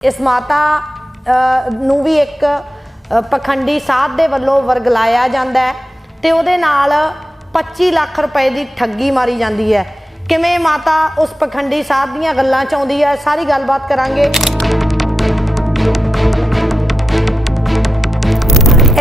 ਇਸ ਮਾਤਾ ਨੂੰ ਵੀ ਇੱਕ ਪਖੰਡੀ ਸਾਧ ਦੇ ਵੱਲੋਂ ਵਰਗਲਾਇਆ ਜਾਂਦਾ ਹੈ ਤੇ ਉਹਦੇ ਨਾਲ 25 ਲੱਖ ਰੁਪਏ ਦੀ ਠੱਗੀ ਮਾਰੀ ਜਾਂਦੀ ਹੈ। ਕਿਵੇਂ ਮਾਤਾ ਉਸ ਪਖੰਡੀ ਸਾਧ ਦੀਆਂ ਗੱਲਾਂ ਚ ਆਉਂਦੀ ਹੈ? ਸਾਰੀ ਗੱਲਬਾਤ ਕਰਾਂਗੇ।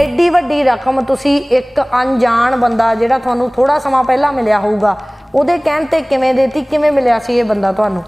ਐਡੀ ਵੱਡੀ ਰਕਮ ਤੁਸੀਂ ਇੱਕ ਅਣਜਾਣ ਬੰਦਾ ਜਿਹੜਾ ਤੁਹਾਨੂੰ ਥੋੜਾ ਸਮਾਂ ਪਹਿਲਾਂ ਮਿਲਿਆ ਹੋਊਗਾ, ਉਹਦੇ ਕਹਿਣ ਤੇ ਕਿਵੇਂ ਦੇਤੀ? ਕਿਵੇਂ ਮਿਲਿਆ ਸੀ ਇਹ ਬੰਦਾ ਤੁਹਾਨੂੰ?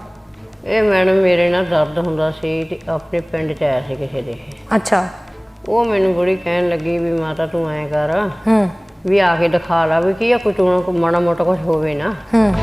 ਇਹ ਮੈਡਮ ਮੇਰੇ ਨਾਲ ਦਰਦ ਹੁੰਦਾ ਸੀ ਤੇ ਆਪਣੇ ਪਿੰਡ ਚ ਆਇਆ ਸੀ ਕਿਸੇ ਦੇ। ਅੱਛਾ। ਉਹ ਮੈਨੂੰ ਬੜੀ ਕਹਿਣ ਲੱਗੀ ਵੀ ਮਾਤਾ ਤੂੰ ਐਂ ਕਰ। ਹੂੰ। ਵੀ ਆ ਕੇ ਦਿਖਾ ਲਾ ਵੀ ਕੀ ਆ ਕੋਈ ਟੂਣਾ ਕੋ ਮਾੜਾ ਮੋਟਾ ਕੁਝ ਹੋਵੇ ਨਾ। ਹੂੰ।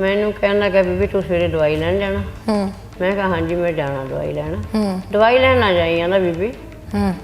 ਮੈਨੂੰ ਕਹਿਣ ਲੱਗਾ ਬੀਬੀ ਤੂੰ ਸਵੇਰੇ ਦਵਾਈ ਲੈਣ ਜਾਣਾ। ਹੂੰ। ਮੈਂ ਕਿਹਾ ਹਾਂਜੀ ਮੈਂ ਜਾਣਾ ਦਵਾਈ ਲੈਣ। ਹੂੰ। ਦਵਾਈ ਲੈਣ ਨਾ ਜਾਈ ਕਹਿੰਦਾ ਬੀਬੀ। ਹੂੰ।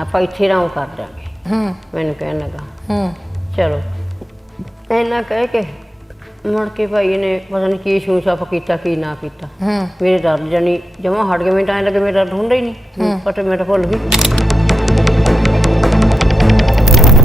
ਆਪਾਂ ਇੱਥੇ ਰਾਉ ਕਰ ਦਾਂਗੇ ਹੂੰ। ਮੈਨੂੰ ਕਹਿਣ ਲੱਗਾ। ਹੂੰ। ਚਲੋ। ਇੰਨਾ ਕਹਿ ਕੇ ਮੁੜ ਕੇ ਭਾਈ ਨੇ ਪਤਾ ਨਹੀਂ ਕੀ ਸ਼ੂ ਛਾਪ ਕੀਤਾ ਕੀ ਨਾ ਕੀਤਾ। ਹੂੰ। ਮੇਰੇ ਦਰਦ ਜਾਨੀ ਜਮਾ ਹਟ ਗਿਆ ਮੈਨੂੰ ਤਾਂ ਐਂ ਲੱਗੇ ਮੇਰਾ ਦਰਦ ਹੁੰਦਾ ਹੀ ਨਹੀਂ। ਪਤਾ ਮੈਂ ਤਾਂ ਭੁੱਲ ਗਈ।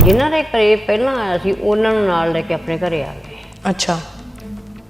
ਜਿਨ੍ਹਾਂ ਦੇ ਘਰੇ ਪਹਿਲਾਂ ਆਇਆ ਸੀ ਉਹਨਾਂ ਨੂੰ ਨਾਲ ਲੈ ਕੇ ਆਪਣੇ ਘਰੇ ਆ ਗਏ। ਅੱਛਾ।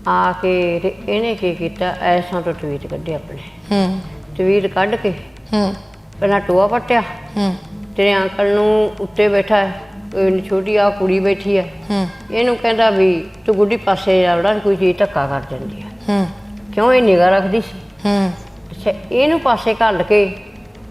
ਆ ਕੇ ਤੇ ਇਹਨੇ ਕੀ ਕੀਤਾ ਐਸਾਂ ਤੋਂ ਟਵੀਟ ਕੱਢੇ ਆਪਣੇ। ਹੂੰ। ਟਵੀਟ ਕੱਢ ਕੇ ਹੂੰ। ਪਹਿਲਾਂ ਟੋਆ ਪੱਟਿਆ। ਹੂੰ। ਤੇਰੇ ਅੰਕਲ ਨੂੰ ਉੱਤੇ ਬੈਠਾ ਹੈ। ਉਹ ਛੋਟੀ ਆ ਕੁੜੀ ਬੈਠੀ ਹੈ ਹੂੰ। ਇਹਨੂੰ ਕਹਿੰਦਾ ਵੀ ਤੂੰ ਗੁੱਡੀ ਪਾਸੇ ਆਵੜਾ ਕੋਈ ਚੀਜ਼ ਧੱਕਾ ਕਰ ਦਿੰਦੀ ਹੈ ਹੂੰ। ਕਿਉਂ ਇਹ ਨਿਗਾਹ ਰੱਖਦੀ ਸੀ? ਹੂੰ। ਅੱਛਾ ਇਹਨੂੰ ਪਾਸੇ ਘੱਲ ਕੇ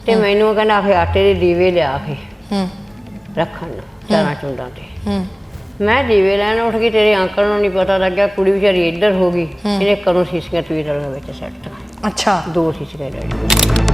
ਤੇ ਮੈਨੂੰ ਕਹਿੰਦਾ ਆਖੇ ਆਟੇ ਦੇ ਦੀਵੇ ਲਿਆ ਕੇ ਹੂੰ। ਰੱਖਣ ਨੂੰ ਚਾਰਾਂ ਚੁੰਡਾਂ ਤੇ। ਹੂੰ। ਮੈਂ ਦੀਵੇ ਲੈਣ ਉੱਠ ਗਈ ਤੇਰੇ ਅੰਕਲ ਨੂੰ ਨਹੀਂ ਪਤਾ ਲੱਗਿਆ ਕੁੜੀ ਵਿਚਾਰੀ ਇੱਧਰ ਹੋ ਗਈ। ਇਹਨੇ ਕਰੋਂ ਸੀਸੀਆਂ ਟਵੀਟਰ ਦੇ ਵਿੱਚ ਸੈੱਟ ਅੱਛਾ। ਦੋ ਸੀਸੀਆਂ ਡੈਡੀ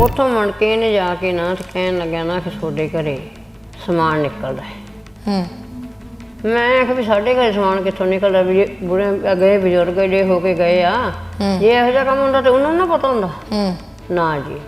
ਉੱਥੋਂ ਮੁੜ ਕੇ ਇਹਨੇ ਜਾ ਕੇ ਨਾ ਤੇ ਕਹਿਣ ਲੱਗਿਆ ਨਾ ਕਿ ਤੁਹਾਡੇ ਘਰੇ ਸਮਾਨ ਨਿਕਲਦਾ ਹੈ। ਹੂੰ। ਮੈਂ ਆਖਿਆ ਵੀ ਸਾਡੇ ਘਰੇ ਸਮਾਨ ਕਿੱਥੋਂ ਨਿਕਲਦਾ ਵੀ ਜੇ ਬੁੜੇ ਗਏ ਬਜ਼ੁਰਗ ਜੇ ਹੋ ਕੇ ਗਏ ਆ ਜੇ ਇਹੋ ਜਿਹਾ ਕੰਮ ਹੁੰਦਾ ਤੇ ਉਹਨਾਂ ਨੂੰ ਨਾ ਪਤਾ ਹੁੰਦਾ। ਹੂੰ। ਨਾ ਜੀ।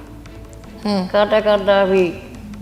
ਹੂੰ। ਕਰਦਾ ਕਰਦਾ ਵੀ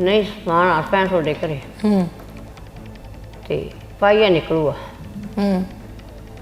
ਨਹੀਂ ਸਮਾਨ ਆ ਪੈਣ ਤੁਹਾਡੇ ਘਰੇ। ਹੂੰ। ਤੇ ਪਾਈਆ ਨਿਕਲੂਆ। ਹੂੰ।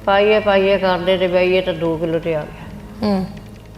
ਪਾਈਆ ਪਾਈਆ ਕਰਦੇ ਤੇ ਬਈਏ ਤਾਂ 2 ਕਿਲੋ ਤੇ ਆ ਗਿਆ। ਹੂੰ।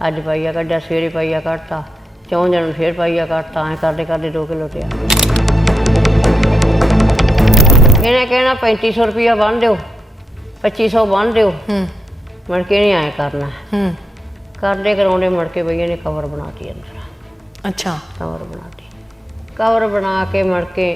ਅੱਜ ਪਾਈਆ ਕੱਢਿਆ ਸਵੇਰੇ ਪਾਈਆ ਕੱਢਤਾ। ਚੌਂ ਦਿਨ ਨੂੰ ਫੇਰ ਪਾਈਆ ਕੱਢਤਾ ਐ ਕਰਦੇ ਕਰਦੇ 2 ਕਿਲੋ ਤੇ ਆ। ਗਿਆ ਇਹਨੇ ਕਹਿਣਾ 3500 ਰੁਪਇਆ ਬੰਨ ਦਿਓ 2500 ਬੰਨ ਦਿਓ। ਹੂੰ। ਮੜ ਕੇ ਨਹੀਂ ਆਏ ਕਰਨਾ। ਹੂੰ। ਕਰਦੇ ਕਰਾਉਂਦੇ ਮੜ ਕੇ ਬਈਏ ਨੇ ਕਵਰ ਬਣਾਤੀ ਅੰਦਰ ਅੱਛਾ। ਕਵਰ ਬਣਾਤੀ ਕਵਰ ਬਣਾ ਕੇ ਮੜ ਕੇ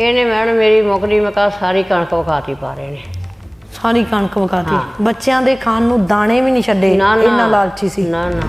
ਇਹਨੇ ਮੈਡਮ ਮੇਰੀ ਮੁਕਦੀ ਮੈਂ ਕਹਾ ਸਾਰੀ ਕਣਕ ਵਖਾਤੀ ਪਾ ਰਹੇ ਨੇ। ਸਾਰੀ ਕਣਕ ਵਕਾਤੀ ਬੱਚਿਆਂ ਦੇ ਖਾਣ ਨੂੰ ਦਾਣੇ ਵੀ ਨਹੀਂ ਛੱਡੇ ਨਾ ਨਾ। ਇੰਨਾ ਲਾਲਚੀ ਸੀ। ਨਾ ਨਾ।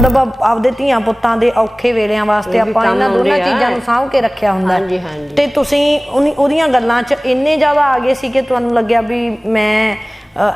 ਮਤਲਬ ਆਪ- ਆਪਦੇ ਧੀਆਂ ਪੁੱਤਾਂ ਦੇ ਔਖੇ ਵੇਲਿਆਂ ਵਾਸਤੇ ਆਪਾਂ ਇਹਨਾਂ ਦੋਨਾਂ। ਚੀਜ਼ਾਂ ਨੂੰ ਸਾਂਭ ਕੇ ਰੱਖਿਆ ਹੁੰਦਾ। ਹੈ। ਹਾਂਜੀ ਹਾਂਜੀ। ਤੇ ਤੁਸੀਂ ਉਹਦੀਆਂ ਗੱਲਾਂ 'ਚ ਇੰਨੇ ਜ਼ਿਆਦਾ ਆ ਗਏ ਸੀ ਕਿ ਤੁਹਾਨੂੰ ਲੱਗਿਆ ਵੀ ਮੈਂ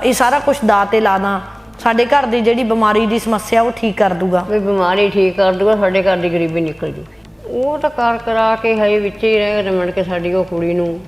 ਇਹ ਸਾਰਾ ਕੁਝ ਦਾ ਤੇ ਲਾ ਦਾਂ। ਸਾਡੇ ਘਰ ਦੀ ਜਿਹੜੀ ਬਿਮਾਰੀ ਦੀ ਸਮੱਸਿਆ ਉਹ ਠੀਕ ਕਰ ਦੂਗਾ। ਵੀ ਬਿਮਾਰੀ ਠੀਕ ਕਰ ਦੂਗਾ ਸਾਡੇ ਘਰ ਦੀ ਗਰੀਬੀ ਨਿਕਲ ਜੂ। ਉਹ ਤਾਂ ਕਰ ਕਰਾ ਕੇ ਹਜੇ ਵਿੱਚ ਹੀ ਰਹਿ ਗਏ ਮੜ ਕੇ ਸਾਡੀ ਉਹ ਕੁੜੀ ਨੂੰ।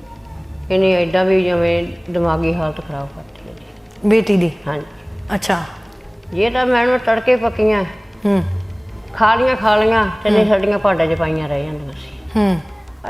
ਇਹਨੇ ਐਡਾ ਵੀ ਜਿਵੇਂ ਦਿਮਾਗੀ ਹਾਲਤ ਖਰਾਬ ਕਰਤੀ ਬੇਟੀ ਦੀ? ਹਾਂਜੀ। ਅੱਛਾ। ਇਹ ਤਾਂ ਮੈਨੂੰ ਤੜਕੇ ਪੱਕੀਆਂ ਹੂੰ। ਖਾ ਲੀਆਂ ਖਾ ਲੀਆਂ ਤੇ ਨਹੀਂ ਸਾਡੀਆਂ ਭਾਂਡੇ 'ਚ ਪਾਈਆਂ ਰਹਿ ਜਾਂਦੀਆਂ ਸੀ। ਹੂੰ।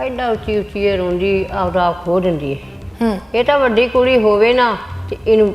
ਐਡਾ ਉੱਚੀ ਉੱਚੀ ਇਹ ਰੋਂਦੀ ਆਪਦਾ ਆਪ ਖੋ ਦਿੰਦੀ ਹੈ ਹੂੰ। ਇਹ ਤਾਂ ਵੱਡੀ ਕੁੜੀ ਹੋਵੇ ਨਾ ਤੇ ਇਹਨੂੰ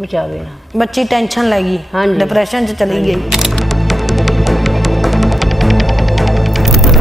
ਬਚਾਵੇ ਨਾ। ਬੱਚੀ ਟੈਨਸ਼ਨ ਲੈ ਗਈ। ਹਾਂਜੀ। ਡਿਪਰੈਸ਼ਨ 'ਚ ਚਲੀ ਗਈ।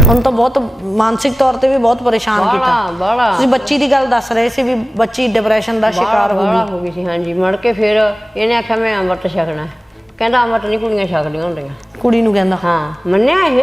ਹੁਣ ਤਾਂ ਬਹੁਤ ਮਾਨਸਿਕ ਤੌਰ ਤੇ ਵੀ ਬਹੁਤ ਪਰੇਸ਼ਾਨ ਕੀਤਾ। ਬਾਲਾ ਬਾਲਾ ਤੁਸੀਂ ਬੱਚੀ ਦੀ ਗੱਲ ਦੱਸ ਰਹੇ ਸੀ ਵੀ ਬੱਚੀ ਡਿਪਰੈਸ਼ਨ ਦਾ ਸ਼ਿਕਾਰ ਹੋ ਗਈ। ਹੋ ਗਈ ਸੀ ਹਾਂਜੀ। ਮੜ ਕੇ ਫਿਰ ਇਹਨੇ ਆਖਿਆ ਮੈਂ ਅੰਮ੍ਰਿਤ ਛਕਣਾ। ਹੈ। ਕਹਿੰਦਾ ਅੰਮ੍ਰਿਤ ਨਹੀਂ ਕੁੜੀਆਂ ਛਕਦੀਆਂ ਹੁੰਦੀਆਂ। ਕੁੜੀ ਨੂੰ ਕਹਿੰਦਾ। ਹਾਂ ਮੰਨਿਆ ਇਹ?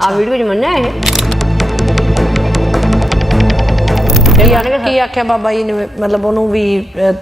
ਆ ਵੀਡੀਓ 'ਚ ਮੰਨਿਆ ਇਹ? ਕੀ ਆ- ਕੀ ਆਖਿਆ ਬਾਬਾ ਜੀ ਨੇ? ਮਤਲਬ ਉਹਨੂੰ ਵੀ ਅਹ,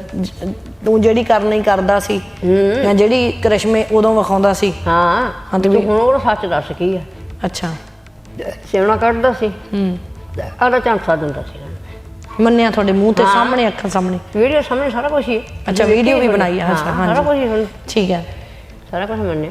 ਤੂੰ ਜਿਹੜੀ ਕਰਨੀ ਹੀ ਕਰਦਾ ਸੀ ਜਾਂ ਜਿਹੜੀ ਕਰਿਸ਼ਮੇ ਉਦੋਂ ਵਿਖਾਉਂਦਾ ਸੀ। ਹਾਂ ਹਾਂ ਤੇ ਤੂੰ ਹੁਣ ਉਹ ਸੱਚ ਦੱਸ ਕੀ ਆ? ਅੱਛਾ। ਸਿਉਣਾ ਕੱਢਦਾ ਸੀ। ਹੂੰ। ਆਦਾ ਚਾਂਸਾ ਦਿੰਦਾ ਸੀ। ਮੰਨਿਆ ਤੁਹਾਡੇ ਮੂੰਹ ਤੇ ਸਾਹਮਣੇ ਅੱਖਾਂ ਸਾਹਮਣੇ। ਵੀਡੀਓ ਸਾਹਮਣੇ ਸਾਰਾ ਕੁਝ ਹੀ। ਹੈ ਅੱਛਾ, ਵੀਡੀਓ ਵੀ ਬਣਾਈ ਹੈ, ਅੱਛਾ, ਹਾਂ, ਹਾਂਜੀ। ਸਾਰਾ ਕੁਝ ਹੀ ਹੁਣ। ਠੀਕ ਹੈ। ਸਾਰਾ ਕੁਝ ਮੰਨਿਆ।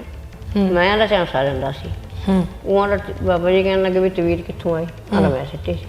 ਮੈਂ ਆਦਾ ਚਾਂਸਾ ਦਿੰਦਾ ਸੀ। ਹੂੰ। ਉਹ ਆਂਦਾ ਬਾਬਾ ਜੀ ਕਹਿਣ ਲੱਗੇ ਵੀ ਤਵੀਰ ਕਿੱਥੋਂ ਆਈ? ਆਂਦਾ ਮੈਂ ਸਿੱਟੀ ਸੀ।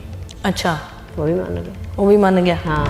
ਅੱਛਾ। ਉਹ ਵੀ ਮੰਨ ਗਿਆ। ਉਹ ਵੀ ਮੰਨ ਗਿਆ। ਹਾਂ।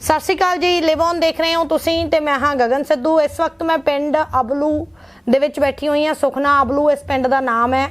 ਸਤਿ ਸ਼੍ਰੀ ਅਕਾਲ ਜੀ ਲਿਵ ਔਨ ਦੇਖ ਰਹੇ ਹੋ ਤੁਸੀਂ ਤੇ ਮੈਂ ਹਾਂ ਗਗਨ ਸਿੱਧੂ। ਇਸ ਵਕਤ ਮੈਂ ਪਿੰਡ ਅਬਲੂ ਦੇ ਵਿੱਚ ਬੈਠੀ ਹੋਈ ਹਾਂ। ਸੁਖਨਾ ਅਬਲੂ ਇਸ ਪਿੰਡ ਦਾ ਨਾਮ ਹੈ।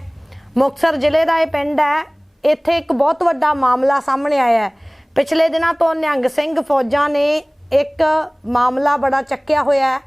ਮੁਕਤਸਰ ਜ਼ਿਲ੍ਹੇ ਦਾ ਇਹ ਪਿੰਡ ਹੈ। ਇੱਥੇ ਇੱਕ ਬਹੁਤ ਵੱਡਾ ਮਾਮਲਾ ਸਾਹਮਣੇ ਆਇਆ ਹੈ। ਪਿਛਲੇ ਦਿਨਾਂ ਤੋਂ ਨਿਹੰਗ ਸਿੰਘ ਫੌਜਾਂ ਨੇ ਇੱਕ ਮਾਮਲਾ ਬੜਾ ਚੱਕਿਆ ਹੋਇਆ ਹੈ,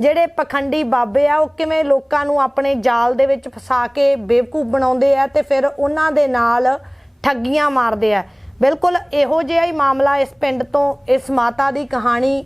ਜਿਹੜੇ ਪਖੰਡੀ ਬਾਬੇ ਆ, ਉਹ ਕਿਵੇਂ ਲੋਕਾਂ ਨੂੰ ਆਪਣੇ ਜਾਲ ਦੇ ਵਿੱਚ ਫਸਾ ਕੇ ਬੇਵਕੂਫ ਬਣਾਉਂਦੇ ਆ ਤੇ ਫਿਰ ਉਹਨਾਂ ਦੇ ਨਾਲ ਠੱਗੀਆਂ ਮਾਰਦੇ ਆ। ਬਿਲਕੁਲ ਇਹੋ ਜਿਹਾ ਹੀ ਮਾਮਲਾ ਇਸ ਪਿੰਡ ਤੋਂ ਇਸ ਮਾਤਾ ਦੀ ਕਹਾਣੀ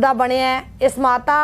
ਦਾ ਬਣਿਆ ਇਸ ਮਾਤਾ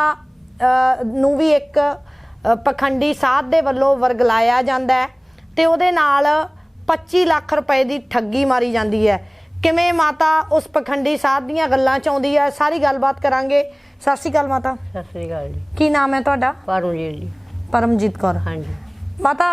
ਨੂੰ ਵੀ ਇੱਕ ਪਖੰਡੀ ਸਾਧ ਦੇ ਵੱਲੋਂ ਵਰਗਲਾਇਆ ਜਾਂਦਾ ਹੈ ਤੇ ਉਹਦੇ ਨਾਲ 25 ਲੱਖ ਰੁਪਏ ਦੀ ਠੱਗੀ ਮਾਰੀ ਜਾਂਦੀ ਹੈ। ਕਿਵੇਂ ਮਾਤਾ ਉਸ ਪਖੰਡੀ ਸਾਧ ਦੀਆਂ ਗੱਲਾਂ ਚ ਆਉਂਦੀ ਹੈ? ਸਾਰੀ ਗੱਲਬਾਤ ਕਰਾਂਗੇ। ਸਤਿ ਸ਼੍ਰੀ ਅਕਾਲ ਮਾਤਾ। ਸਤਿ ਸ੍ਰੀ ਅਕਾਲ ਜੀ। ਕੀ ਨਾਮ ਹੈ ਤੁਹਾਡਾ? ਪਾਰੂ ਜੀ ਜੀ। ਪਰਮਜੀਤ ਕੌਰ। ਹਾਂਜੀ। ਮਾਤਾ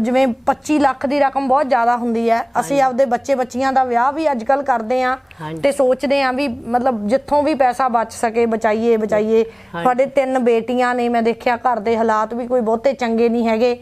ਜਿਵੇਂ 25 ਲੱਖ ਦੀ ਰਕਮ ਬਹੁਤ ਜ਼ਿਆਦਾ ਹੁੰਦੀ ਹੈ। ਅਸੀਂ ਆਪਦੇ ਬੱਚੇ ਬੱਚੀਆਂ ਦਾ ਵਿਆਹ ਵੀ ਅੱਜ ਕੱਲ ਕਰਦੇ ਆਂ। ਤੇ ਸੋਚਦੇ ਆਂ ਵੀ ਮਤਲਬ ਜਿੱਥੋਂ ਵੀ ਪੈਸਾ ਬਚ ਸਕੇ ਬਚਾਈਏ ਬਚਾਈਏ। ਤੁਹਾਡੇ ਤਿੰਨ ਬੇਟੀਆਂ ਨੇ ਮੈਂ ਦੇਖਿਆ ਘਰ ਦੇ ਹਾਲਾਤ ਵੀ ਕੋਈ ਬਹੁਤੇ ਚੰਗੇ ਨਹੀਂ ਹੈਗੇ।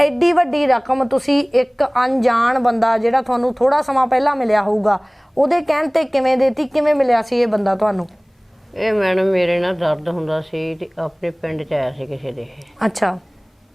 ਐਡੀ ਵੱਡੀ ਰਕਮ ਤੁਸੀਂ ਇੱਕ ਅਣਜਾਣ ਬੰਦਾ ਜਿਹੜਾ ਤੁਹਾਨੂੰ ਥੋੜਾ ਸਮਾਂ ਪਹਿਲਾਂ ਮਿਲਿਆ ਹੋਊਗਾ ਉਹਦੇ ਕਹਿਣ ਤੇ ਕਿਵੇਂ ਦੇਤੀ ਕਿਵੇਂ ਮਿਲਿਆ ਸੀ ਇਹ ਬੰਦਾ ਤੁਹਾਨੂੰ? ਇਹ ਮੈਡਮ ਮੇਰੇ ਨਾਲ ਦਰਦ ਹੁੰਦਾ ਸੀ ਤੇ ਆਪਣੇ ਪਿੰਡ ਚ ਆਇਆ ਸੀ ਕਿਸੇ ਦੇ। ਅੱਛਾ।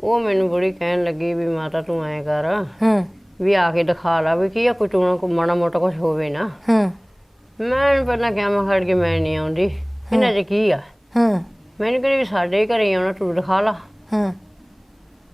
ਉਹ ਮੈਨੂੰ ਬੜੀ ਕਹਿਣ ਲੱਗੀ ਵੀ ਮਾਤਾ ਤੂੰ ਐਂ ਕਰ। ਹੂੰ। ਵੀ ਆ ਕੇ ਦਿਖਾ ਲਾ ਵੀ ਕੀ ਆ ਕੋਈ ਟੂਣਾ ਕੋ ਮਾੜਾ ਮੋਟਾ ਕੁਝ ਹੋਵੇ ਨਾ। ਹੂੰ। ਮੈਂ ਪਹਿਲਾਂ ਕਿਹਾ ਮੈਂ ਖੜ ਕੇ ਮੈਂ ਨਹੀਂ ਆਉਂਦੀ। ਇਹਨਾਂ 'ਚ ਕੀ ਆ? ਹੂੰ। ਮੈਨੂੰ ਕਹਿੰਦੀ ਵੀ ਸਾਡੇ ਘਰੇ ਆਉਣਾ ਤੂੰ ਦਿਖਾ ਲਾ। ਹੂੰ।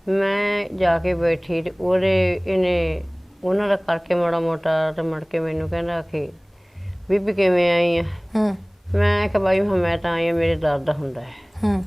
ਮੈਂ ਜਾ ਕੇ ਬੈਠੀ ਤੇ ਉਹਦੇ ਇਹਨੇ ਉਹਨਾਂ ਦਾ ਕਰਕੇ ਮਾੜਾ ਮੋਟਾ ਤੇ ਮੜ ਕੇ ਮੈਨੂੰ ਕਹਿੰਦਾ ਕਿ ਬੀਬੀ ਕਿਵੇਂ ਆਈ ਆ? ਹੂੰ। ਮੈਂ ਕਿਹਾ ਬਾਈ ਮੈਂ ਤਾਂ ਆਈ ਆ ਮੇਰੇ ਦਰਦ ਹੁੰਦਾ ਹੈ। ਹੂੰ।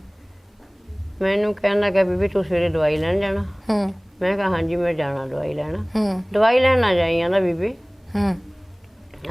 ਮੈਨੂੰ ਕਹਿਣ ਲੱਗਾ ਬੀਬੀ ਤੂੰ ਸਵੇਰੇ ਦਵਾਈ ਲੈਣ ਜਾਣਾ? ਹੂੰ। ਮੈਂ ਕਿਹਾ ਹਾਂਜੀ ਮੈਂ ਜਾਣਾ ਦਵਾਈ ਲੈਣ। ਹੂੰ। ਦਵਾਈ ਲੈਣ ਨਾ ਜਾਈ ਆਂਦਾ ਬੀਬੀ। ਹੂੰ।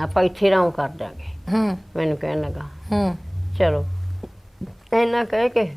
ਆਪਾਂ ਇੱਥੇ ਰਾਉ ਕਰ ਦਿਆਂਗੇ। ਹੂੰ। ਮੈਨੂੰ ਕਹਿਣ ਲੱਗਾ। ਹੂੰ। ਚਲੋ। ਇੰਨਾ ਕਹਿ ਕੇ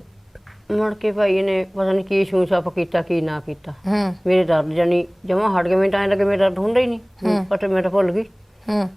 ਮੁੜ ਕੇ ਭਾਈ ਨੇ ਪਤਾ ਨਹੀਂ ਕੀ ਛੂ ਛਾਪ ਕੀਤਾ ਕੀ ਨਾ ਕੀਤਾ। ਹੂੰ। ਮੇਰੇ ਦਰਦ ਜਾਨੀ ਜਮਾ ਹਟ ਗਏ ਮੈਨੂੰ ਤਾਂ ਐਂ ਲੱਗੇ ਮੇਰੇ ਦਰਦ ਹੁੰਦਾ ਹੀ ਨਹੀਂ ਪਤਾ ਮੈਂ ਤਾਂ ਭੁੱਲ ਗਈ। ਹੂੰ।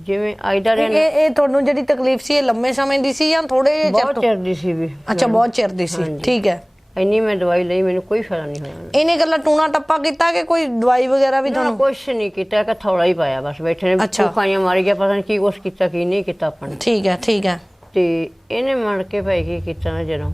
ਜਿਵੇਂ ਆਈਦਾ ਇਹ ਰਹਿਣਾ। ਇਹ ਇਹ ਤੁਹਾਨੂੰ ਜਿਹੜੀ ਤਕਲੀਫ ਸੀ ਇਹ ਲੰਮੇ ਸਮੇਂ ਦੀ ਸੀ ਜਾਂ ਥੋੜੇ ਜਿਹੇ ਚਿਰ ਬਹੁਤ ਤੋਂ? ਚਿਰ ਦੀ ਸੀ ਵੀ। ਅੱਛਾ ਬਹੁਤ ਚਿਰ ਦੀ ਸੀ। ਠੀਕ ਹੈ। ਇੰਨੀ ਮੈਂ ਦਵਾਈ ਲਈ ਮੈਨੂੰ ਕੋਈ ਫਾਇਦਾ ਨਹੀਂ ਹੋਇਆ। ਇਹਨੇ ਗੱਲਾਂ ਟੂਣਾ ਟੱਪਾ ਕੀਤਾ ਕਿ ਕੋਈ ਦਵਾਈ ਵਗੈਰਾ ਵੀ ਤੁਹਾਨੂੰ? ਕੁਛ ਨਹੀਂ ਕੀਤਾ ਕਿ ਥੋੜਾ ਹੀ ਪਾਇਆ ਬਸ ਬੈਠੇ ਨੇ। ਅੱਛਾ। ਖਾਈਆਂ ਮਾਰੀ ਗਿਆ ਪਤਾ ਨਹੀਂ ਕੀ ਕੁਛ ਕੀਤਾ ਕੀ ਨਹੀਂ ਕੀਤਾ ਆਪਾਂ ਨੇ। ਠੀਕ ਹੈ ਠੀਕ ਹੈ। ਤੇ ਇਹਨੇ ਮੜ ਕੇ ਭਾਈ ਕੀ ਕੀਤਾ ਨਾ ਜਦੋਂ?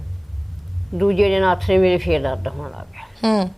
ਦੂਜੇ ਦਿਨ ਹੱਥ ਨੇ ਮੇਰੇ ਫੇਰ ਦਰਦ ਹੋਣ ਲੱਗ ਗਿਆ। ਹੂੰ।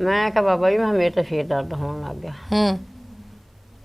ਮੈਂ ਕਿਹਾ ਬਾਬਾ ਜੀ ਮੈਂ ਕਿਹਾ ਮੇਰੇ ਤਾਂ ਫੇਰ ਦਰਦ ਹੋਣ ਲੱਗ ਗਿਆ। ਹੂੰ।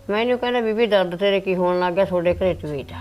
ਮੈਨੂੰ ਕਹਿੰਦਾ ਬੀਬੀ ਦਰਦ ਤੇਰੇ ਕੀ ਹੋਣ ਲੱਗ ਗਿਆ? ਤੁਹਾਡੇ ਘਰੇ ਤਵੀਤ ਆ।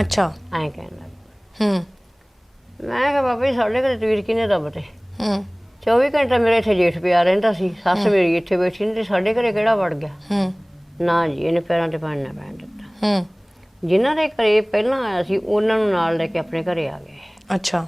ਅੱਛਾ। ਐਂ ਕਹਿਣ ਲੱਗ ਹੂੰ। ਮੈਂ ਕਿਹਾ ਬਾਬਾ ਜੀ ਸਾਡੇ ਘਰੇ ਤਵੀਤ ਕਿਨੇ ਦੱਬਤੇ? ਹੂੰ। 24 ਘੰਟੇ ਮੇਰੇ ਇੱਥੇ ਜੇਠ ਪਿਆ ਰਹਿੰਦਾ ਸੀ। ਸੱਸ ਮੇਰੀ ਇੱਥੇ ਬੈਠੀ ਨਹੀਂ ਤੇ ਸਾਡੇ ਘਰੇ ਕਿਹੜਾ ਵੜ ਗਿਆ? ਹੂੰ। ਨਾ ਜੀ ਇਹਨੇ ਪੈਰਾਂ ਤੇ ਪਾਣੀ ਨਾ ਪੈਣ ਦਿੱਤਾ। ਹੂੰ। ਜਿਨ੍ਹਾਂ ਦੇ ਘਰੇ ਪਹਿਲਾਂ ਆਇਆ ਸੀ ਉਹਨਾਂ ਨੂੰ ਨਾਲ ਲੈ ਕੇ ਆਪਣੇ ਘਰੇ ਆ ਗਏ। ਅੱਛਾ।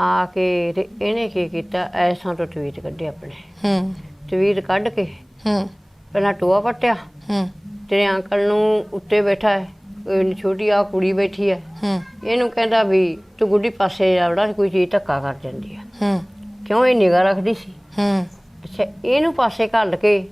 ਆ ਕੇ ਤੇ ਇਹਨੇ ਕੀ ਕੀਤਾ? ਐਸਾਂ ਤੋਂ ਤਵੀਤ ਕੱਢੇ ਆਪਣੇ। ਹੂੰ। ਤਵੀਤ ਕੱਢ ਕੇ ਹੂੰ। ਪਹਿਲਾਂ ਟੋਆ ਪੱਟਿਆ। ਹੂੰ। ਤੇਰੇ ਅੰਕਲ ਨੂੰ ਉੱਤੇ ਬੈਠਾ ਹੈ ਇਹ ਛੋਟੀ ਆ ਕੁੜੀ ਬੈਠੀ ਹੈ। ਹੂੰ। ਇਹਨੂੰ ਕਹਿੰਦਾ ਵੀ ਤੂੰ ਗੁੱਡੀ ਪਾਸੇ ਜਾਵੜਾ ਕੋਈ ਚੀਜ਼ ਧੱਕਾ ਕਰ ਜਾਂਦੀ ਆ ਹੂੰ। ਕਿਉਂ ਇਹ ਨਿਗਾਹ ਰੱਖਦੀ ਸੀ? ਹੂੰ। ਅੱਛਾ ਇਹਨੂੰ ਪਾਸੇ ਘੱਲ ਕੇ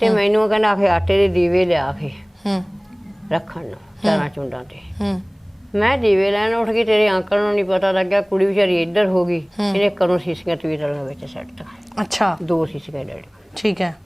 ਤੇ ਮੈਨੂੰ ਕਹਿੰਦਾ ਆਖੇ ਆਟੇ ਦੇ ਦੀਵੇ ਲਿਆ ਕੇ ਹੂੰ। ਰੱਖਣ ਨੂੰ ਚਾਰਾਂ ਚੁੰਡਾਂ ਤੇ। ਹੂੰ। ਮੈਂ ਦੀਵੇ ਲੈਣ ਉੱਠ ਗਈ ਤੇਰੇ ਅੰਕਲ ਨੂੰ ਨਹੀਂ ਪਤਾ ਲੱਗਿਆ ਕੁੜੀ ਵਿਚਾਰੀ ਇੱਧਰ ਹੋ ਗਈ। ਇਹਨੇ ਕਰੋਂ ਸੀਸੀਆਂ ਤਵੀਤਲਾਂ ਵਿੱਚ ਸੱਟਤਾ ਅੱਛਾ। ਦੋ ਸੀਸੀਆਂ ਡੈਡੀ। ਠੀਕ ਹੈ।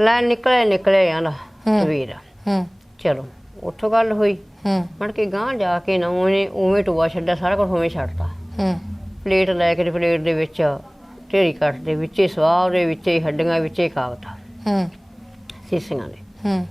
ਲੈ ਨਿਕਲੇ ਨਿਕਲੇ ਆਂਦਾ ਤਵੀਰ। ਹੂੰ। ਚਲੋ ਉੱਥੋਂ ਗੱਲ ਹੋਈ। ਹੂੰ। ਮੜ ਕੇ ਗਾਂ ਜਾ ਕੇ ਨਾ ਉਹਨੇ ਉਵੇਂ ਟੋਆ ਛੱਡਿਆ ਸਾਰਾ ਕੁਝ ਉਵੇਂ ਛੱਡਤਾ। ਹੂੰ। ਪਲੇਟ ਲੈ ਕੇ ਪਲੇਟ ਦੇ ਵਿੱਚ ਢੇਰੀ ਕੱਟ ਦੇ ਵਿੱਚੇ ਸਵਾਹ ਦੇ ਵਿੱਚੇ ਹੱਡੀਆਂ ਵਿੱਚੇ ਕਾਵਤਾ ਹੂੰ। ਸੀਸੀਆਂ ਦੇ। ਹੂੰ।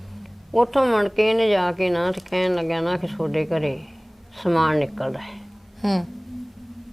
ਉੱਥੋਂ ਮਣ ਕੇ ਇਹਨੇ ਜਾ ਕੇ ਨਾ ਤੇ ਕਹਿਣ ਲੱਗਿਆ ਨਾ ਕਿ ਤੁਹਾਡੇ ਘਰੇ ਸਮਾਨ ਨਿਕਲਦਾ ਹੈ। ਹੂੰ।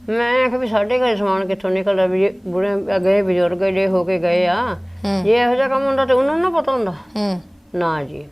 ਮੈਂ ਕਿਹਾ ਵੀ ਸਾਡੇ ਘਰੇ ਸਮਾਨ ਕਿੱਥੋਂ ਨਿਕਲਦਾ? ਵੀ ਬੁੜੇ ਗਏ ਬਜ਼ੁਰਗ ਏਡੇ ਹੋ ਕੇ ਗਏ ਆ ਹੂੰ। ਜੇ ਇਹੋ ਜਿਹਾ ਕੰਮ ਹੁੰਦਾ ਤੇ ਉਹਨਾਂ ਨੂੰ ਨਾ ਪਤਾ ਹੁੰਦਾ। ਹੂੰ। ਨਾ ਜੀ।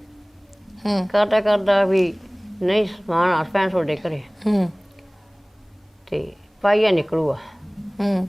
ਹੂੰ। ਕਰਦਾ ਕਰਦਾ ਵੀ ਨਹੀਂ ਸਮਾਨ ਆ ਪੈਣ ਤੁਹਾਡੇ ਘਰੇ। ਹੂੰ। ਤੇ ਪਾਈਆ ਨਿਕਲੂਆ। ਹੂੰ।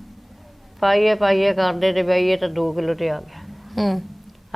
ਪਾਈਏ ਪਾਈਏ ਕਰਦੇ ਤੇ ਬਈਏ ਤਾਂ 2 ਕਿਲੋ ਤੇ ਆ ਗਿਆ। ਹੂੰ।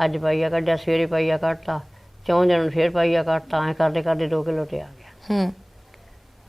ਅੱਜ ਪਾਈਆ ਕੱਢਿਆ ਸਵੇਰੇ ਪਾਈਆ ਕੱਢਤਾ ਚੌਂ ਦਿਨ ਨੂੰ ਫੇਰ ਪਾਈਆ ਕੱਢਤਾ ਐ ਕਰਦੇ ਕਰਦੇ 2 ਕਿਲੋ ਤੇ ਆ ਗਿਆ। ਹੂੰ।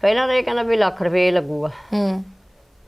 ਪਹਿਲਾਂ ਤਾਂ ਇਹ ਕਹਿੰਦਾ ਵੀ ਲੱਖ ਰੁਪਏ ਲੱਗੂਗਾ। ਹੂੰ।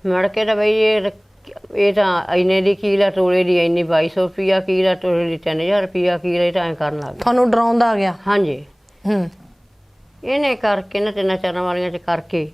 ਮੜ ਕੇ ਤਾਂ ਬਈ ਇਹ ਰੱਖ- ਇਹ ਤਾਂ ਇੰਨੇ ਦੀ ਕੀਲਾ ਤੋਲੇ ਦੀ ਇੰਨੀ 2200 ਰੁਪਿਆ ਕੀਲਾ ਤੋਲੇ ਦੀ 3000 ਰੁਪਿਆ ਕੀਲਾ ਇਹ ਤਾਂ ਐ ਕਰਨ ਲੱਗ ਗਿਆ ਤੁਹਾਨੂੰ ਡਰਾਉਂਦਾ ਆ ਗਿਆ? ਹਾਂਜੀ। ਹੂੰ। ਇਹਨੇ ਕਰਕੇ ਨਾ ਤਿੰਨਾਂ ਚਾਰਾਂ ਵਾਲੀਆਂ ਚ ਕਰਕੇ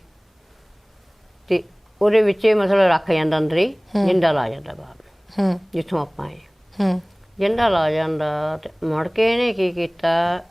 ਤੇ ਉਹਦੇ ਵਿੱਚੇ ਮਤਲਬ ਰੱਖ ਜਾਂਦਾ ਅੰਦਰ ਹੀ। ਜਿੰਦਾ ਲਾ ਜਾਂਦਾ ਬਾਹਰ। ਹੂੰ। ਜਿੱਥੋਂ ਆਪਾਂ ਆਏ। ਹੂੰ। ਜਿੰਦਾ ਲਾ ਜਾਂਦਾ ਤੇ ਮੁੜ ਕੇ ਇਹਨੇ ਕੀ ਕੀਤਾ?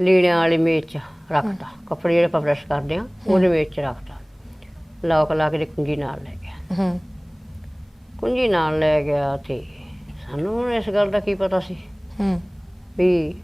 ਲੀੜਿਆਂ ਵਾਲੀ ਮੇਜ਼ 'ਚ ਰੱਖਤਾ। ਕੱਪੜੇ ਜਿਹੜੇ ਆਪਾਂ ਪ੍ਰੈਸ ਕਰਦੇ ਆ ਉਹਦੇ ਮੇਜ਼ 'ਚ ਰੱਖਤਾ। ਲੋਕ ਲਾ ਕੇ ਤੇ ਕੁੰਜੀ ਨਾਲ ਲੈ ਗਿਆ। ਹੂੰ। ਕੁੰਜੀ ਨਾਲ ਲੈ ਗਿਆ ਤੇ ਸਾਨੂੰ ਹੁਣ ਇਸ ਗੱਲ ਦਾ ਕੀ ਪਤਾ ਸੀ? ਹੂੰ। ਵੀ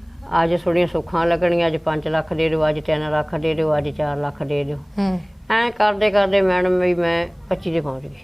ਅੱਜ ਥੋੜੀਆਂ ਸੁੱਖਾਂ ਲੱਗਣੀਆਂ ਅੱਜ 5 ਲੱਖ ਦੇ ਦਿਓ ਅੱਜ 3 ਲੱਖ ਦੇ ਦਿਓ ਅੱਜ 4 ਲੱਖ ਦੇ ਦਿਓ। ਹੂੰ। ਐਂ ਕਰਦੇ ਕਰਦੇ ਮੈਡਮ ਵੀ ਮੈਂ 25 ਦੇ ਪਹੁੰਚ ਗਈ।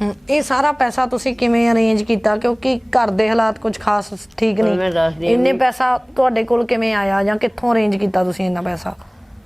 ਹੂੰ ਇਹ ਸਾਰਾ ਪੈਸਾ ਤੁਸੀਂ ਕਿਵੇਂ ਅਰੇਂਜ ਕੀਤਾ? ਕਿਉਂਕਿ ਘਰ ਦੇ ਹਾਲਾਤ ਕੁਝ ਖਾਸ ਠੀਕ ਮੈਂ ਨਹੀਂ। ਦੱਸਦੀ ਹਾਂ ਇੰਨੇ ਵੀ- ਪੈਸਾ ਤੁਹਾਡੇ ਕੋਲ ਕਿਵੇਂ ਆਇਆ ਜਾਂ ਕਿੱਥੋਂ ਅਰੇਂਜ ਕੀਤਾ ਤੁਸੀਂ ਇੰਨਾ ਪੈਸਾ?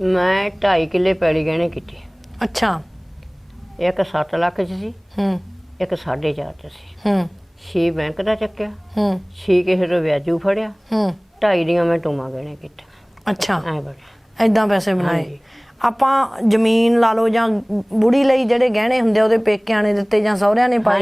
ਮੈਂ 2.5 ਕਿੱਲੇ ਪੈਲੀ ਗਹਿਣੇ ਕੀਤੀ। ਅੱਛਾ। ਇੱਕ 7 ਲੱਖ ਚ ਸੀ। ਹੂੰ। ਇੱਕ 4.5 ਚ ਸੀ। ਹੂੰ। 6 ਬੈਂਕ ਦਾ ਚੱਕਿਆ। ਹੂੰ। 6 ਕਿਸੇ ਤੋਂ ਵਿਆਜੂ ਫੜਿਆ। ਹੂੰ। 2.5 ਦੀਆਂ ਮੈਂ ਟੂਮਾ ਗਹਿਣੇ ਕੀਤੇ ਅੱਛਾ। ਐ ਬੜਿਆ ਐਦਾਂ ਪੈਸੇ ਬਣਾਏ। ਆਪਾਂ ਜ਼ਮੀਨ ਲਾ ਲਓ ਜਾਂ ਬੁੜੀ ਲਈ ਜਿਹੜੇ ਗਹਿਣੇ ਹੁੰਦੇ ਉਹਦੇ ਪੇਕਿਆਂ ਨੇ ਦਿੱਤੇ ਜਾਂ ਸਹੁਰਿਆਂ ਨੇ ਪਾਏ।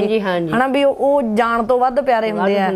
ਹਨਾ ਵੀ ਉਹ- ਜਾਣ ਤੋਂ ਵੱਧ ਪਿਆਰੇ ਹੁੰਦੇ ਆ।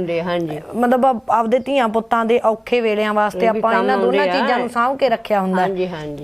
ਮਤਲਬ ਆਪ- ਆਪਦੇ ਧੀਆਂ ਪੁੱਤਾਂ ਦੇ ਔਖੇ ਵੇਲਿਆਂ ਵਾਸਤੇ ਆਪਾਂ ਇਹਨਾਂ ਦੋਨਾਂ। ਚੀਜ਼ਾਂ ਨੂੰ ਸਾਂਭ ਕੇ ਰੱਖਿਆ ਹੁੰਦਾ।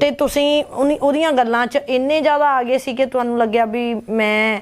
ਤੇ ਤੁਸੀਂ ਉਹਦੀਆਂ ਗੱਲਾਂ 'ਚ ਇੰਨੇ ਜ਼ਿਆਦਾ ਆ ਗਏ ਸੀ ਕਿ ਤੁਹਾਨੂੰ ਲੱਗਿਆ ਵੀ ਮੈਂ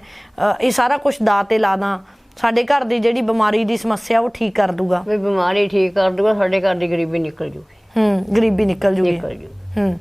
ਇਹ ਸਾਰਾ ਕੁਝ ਦਾ ਤੇ ਲਾ ਦਾਂ। ਸਾਡੇ ਘਰ ਦੀ ਜਿਹੜੀ ਬਿਮਾਰੀ ਦੀ ਸਮੱਸਿਆ ਉਹ ਠੀਕ ਕਰ ਦੂਗਾ। ਵੀ ਬਿਮਾਰੀ ਠੀਕ ਕਰ ਦੂਗਾ ਸਾਡੇ ਘਰ ਦੀ ਗਰੀਬੀ ਨਿਕਲ ਜੂਗੀ। ਹੂੰ ਗਰੀਬੀ ਨਿਕਲ ਜੂਗੀ। ਨਿਕਲ ਜੂ ਹੂੰ।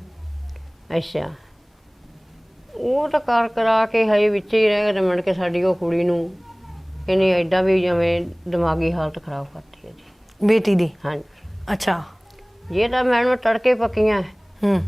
ਅੱਛਾ। ਉਹ ਤਾਂ ਕਰ ਕਰਾ ਕੇ ਹਜੇ ਵਿੱਚ ਹੀ ਰਹਿ ਗਏ ਮੁੜ ਕੇ ਸਾਡੀ ਉਹ ਕੁੜੀ ਨੂੰ ਇਹਨੇ ਐਡਾ ਵੀ ਜਿਵੇਂ ਦਿਮਾਗੀ ਹਾਲਤ ਖਰਾਬ ਕਰਤੀ ਹੈ ਜੀ। ਬੇਟੀ ਦੀ? ਹਾਂਜੀ। ਅੱਛਾ। ਜੇ ਤਾਂ ਮੈਨੂੰ ਤੜਕੇ ਪੱਕੀਆਂ ਹੂੰ।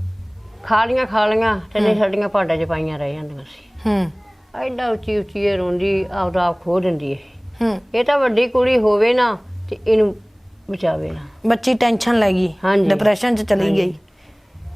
ਖਾ ਲੀਆਂ ਖਾ ਲੀਆਂ ਤੇ ਨਹੀਂ ਸਾਡੀਆਂ ਭਾਂਡਾ ਚ ਪਾਈਆਂ ਰਹਿ ਜਾਂਦੀਆਂ ਸੀ। ਹੂੰ। ਐਡਾ ਉੱਚੀ ਉੱਚੀ ਇਹ ਰੋਂਦੀ ਆਪਦਾ ਆਪ ਖੋ ਦਿੰਦੀ ਹੈ। ਹੂੰ। ਇਹ ਤਾਂ ਵੱਡੀ ਕੁੜੀ ਹੋਵੇ ਨਾ ਤੇ ਇਹਨੂੰ ਬਚਾਵੇ ਨਾ। ਬੱਚੀ ਟੈਨਸ਼ਨ ਲੈ ਗਈ। ਹਾਂਜੀ। ਡਿਪਰੈਸ਼ਨ 'ਚ ਚਲੀ। ਗਈ।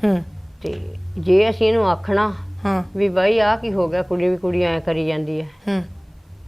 ਹੂੰ। ਤੇ ਜੇ ਅਸੀਂ ਇਹਨੂੰ ਆਖਣਾ ਹਾਂ। ਵੀ ਬਾਈ ਆ ਕੀ ਹੋ ਗਿਆ ਕੁੜੀ ਵੀ ਕੁੜੀ ਐ ਕਰੀ ਜਾਂਦੀ ਹੈ ਹੂੰ।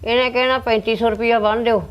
ਇਹਨੇ ਕਹਿਣਾ 3500 ਰੁਪਇਆ ਬੰਨ ਦਿਓ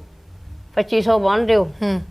2500 ਬੰਨ ਦਿਓ। ਹੂੰ।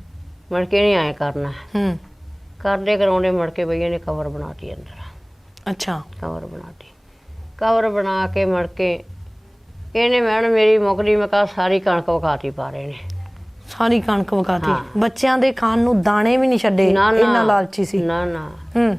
ਮੁੜ ਕੇ ਨਹੀਂ ਐ ਕਰਨਾ। ਹੂੰ। ਕਰਦੇ ਕਰਾਉਂਦੇ ਮੁੜ ਕੇ ਬਈ ਇਹਨੇ ਕਵਰ ਬਣਾਤੀ ਅੰਦਰ। ਅੱਛਾ। ਕਵਰ ਬਣਾਤੀ। ਕਵਰ ਬਣਾ ਕੇ ਮੁੜ ਕੇ ਇਹਨੇ ਮੈਡਮ ਮੇਰੀ ਮੁਕਦੀ ਮਕਾ ਸਾਰੀ ਕਣਕ ਵਕਾਤੀ ਪਾ ਰਹੇ ਨੇ। ਸਾਰੀ ਕਣਕ ਵਕਾਤੀ। ਬੱਚਿਆਂ ਦੇ ਖਾਣ ਨੂੰ ਦਾਣੇ ਵੀ ਨਹੀਂ ਛੱਡੇ ਨਾ ਨਾ। ਇੰਨਾ ਲਾਲਚੀ ਸੀ। ਨਾ ਨਾ। ਹੂੰ।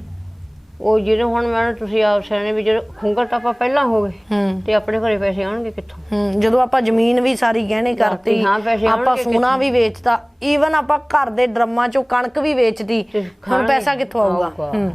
ਉਹ ਜਦੋਂ ਹੁਣ ਮੈਡਮ ਤੁਸੀਂ ਆਪ ਸਿਆਣੇ ਵੀ ਜਦੋਂ ਖੁੰਗਰ ਟਾਪਾ ਪਹਿਲਾਂ ਹੋ ਗਏ ਹੂੰ। ਤੇ ਆਪਣੇ ਘਰੇ ਪੈਸੇ ਆਉਣਗੇ ਕਿੱਥੋਂ? ਹੂੰ ਜਦੋਂ ਆਪਾਂ ਜ਼ਮੀਨ ਵੀ ਸਾਰੀ ਗਹਿਣੇ ਕਰਤੀ ਆਪਾਂ ਸੋਨਾ ਵੀ ਵੇਚਤਾ ਈਵਨ ਆਪਾਂ ਘਰ ਦੇ ਡਰਮਾਂ ਚੋਂ ਕਣਕ ਵੀ ਵੇਚਤੀ ਤੇ ਹੁਣ। ਪੈਸਾ ਕਿੱਥੋਂ ਆਊਗਾ। ਹੂੰ।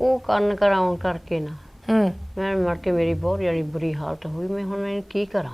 ਉਹ ਕੰਨ ਕਰਾਉਣ ਕਰਕੇ ਨਾ ਹੂੰ। ਮੈਂ ਮਰ ਕੇ ਮੇਰੀ ਬਹੁਤ ਜ਼ਿਆਦਾ ਬੁਰੀ ਹਾਲਤ ਹੋਈ ਮੈਂ ਹੁਣ ਮੈਂ ਕੀ ਕਰਾਂ?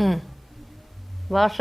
ਹੂੰ। ਬਸ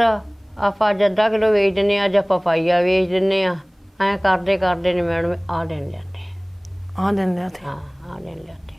ਆਪਾਂ ਅੱਧਾ ਕਿਲੋ ਵੇਚ ਦਿੰਨੇ ਆ ਅੱਜ ਆਪਾਂ ਪਾਈਆ ਵੇਚ ਦਿੰਨੇ ਆ ਐਂ ਕਰਦੇ ਕਰਦੇ ਨੇ ਮੈਡਮ ਆ ਦੇਣ ਲਿਆਂਦੇ ਆ ਦਿੰਦੇ ਤੇ ਹਾਂ ਆ ਦੇਣ ਲਿਆਂਦੇ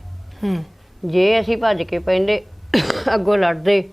ਹੂੰ। ਜੇ ਅਸੀਂ ਭੱਜ ਕੇ ਪੈਂਦੇ ਅੱਗੋਂ ਲੜਦੇ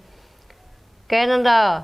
ਕਹਿ ਦਿੰਦਾ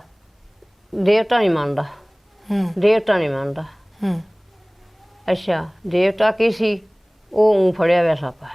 ਦੇਵਤਾ ਨਹੀਂ ਮੰਨਦਾ। ਹੂੰ। ਦੇਵਤਾ ਨਹੀਂ ਮੰਨਦਾ। ਹੂੰ। ਅੱਛਾ ਦੇਵਤਾ ਕੀ ਸੀ? ਉਹ ਊਂ ਫੜਿਆ ਹੋਇਆ ਸੱਪ ਹੈ।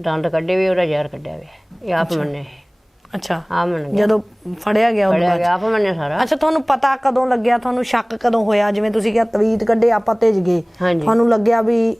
ਦੰਦ ਕੱਢੇ ਵੀ ਉਹਦਾ ਜ਼ਹਿਰ ਕੱਢਿਆ ਹੋਇਆ ਇਹ ਆਪ ਮੰਨੇ। ਅੱਛਾ। ਆ ਮੰਨ ਗਿਆ। ਜਦੋਂ ਫੜਿਆ ਗਿਆ ਉਦੋਂ ਫੜਿਆ। ਗਿਆ ਆਪ ਮੰਨੇ ਸਾਰਾ। ਅੱਛਾ ਤੁਹਾਨੂੰ ਪਤਾ ਕਦੋਂ ਲੱਗਿਆ? ਤੁਹਾਨੂੰ ਸ਼ੱਕ ਕਦੋਂ ਹੋਇਆ? ਜਿਵੇਂ ਤੁਸੀਂ ਕਿਹਾ ਤਵੀਤ ਕੱਢੇ ਆਪਾਂ ਭਿੱਜ ਗਏ। ਹਾਂਜੀ। ਤੁਹਾਨੂੰ ਲੱਗਿਆ ਵੀ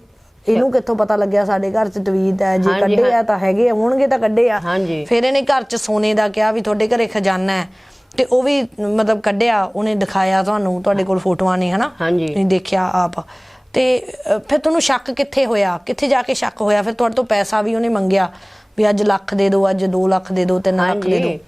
ਇਹਨੂੰ ਕਿੱਥੋਂ ਪਤਾ ਲੱਗਿਆ? ਸਾਡੇ ਘਰ 'ਚ ਤਵੀਤ ਹੈ ਜੇ ਕੱਢੇ ਆ। ਤਾਂ ਹੈਗੇ ਆ, ਹੋਣਗੇ ਤਾਂ ਕੱਢੇ ਆ। ਹਾਂਜੀ। ਫਿਰ ਇਹਨੇ ਘਰ 'ਚ ਸੋਨੇ ਦਾ ਕਿਹਾ ਵੀ ਤੁਹਾਡੇ ਘਰੇ ਖਜ਼ਾਨਾ ਹੈ। ਤੇ ਉਹ ਵੀ ਮਤਲਬ ਕੱਢਿਆ ਉਹਨੇ ਦਿਖਾਇਆ ਤੁਹਾਨੂੰ ਤੁਹਾਡੇ ਕੋਲ ਫੋਟੋਆਂ ਨੇ ਹਨਾ? ਹਾਂਜੀ। ਤੁਸੀਂ ਦੇਖਿਆ ਆਪ। ਤੇ ਅ, ਫਿਰ ਤੁਹਾਨੂੰ ਸ਼ੱਕ ਕਿੱਥੇ ਹੋਇਆ? ਕਿੱਥੇ ਜਾ ਕੇ ਸ਼ੱਕ ਹੋਇਆ? ਫਿਰ ਤੁਹਾਡੇ ਤੋਂ ਪੈਸਾ ਵੀ ਉਹਨੇ ਮੰਗਿਆ ਵੀ ਅੱਜ ਲੱਖ ਦੇ ਦਿਓ ਅੱਜ 2 ਲੱਖ ਦੇ ਦਿਓ 3 ਲੱਖ ਦੇ ਦਿਓ। ਹਾਂਜੀ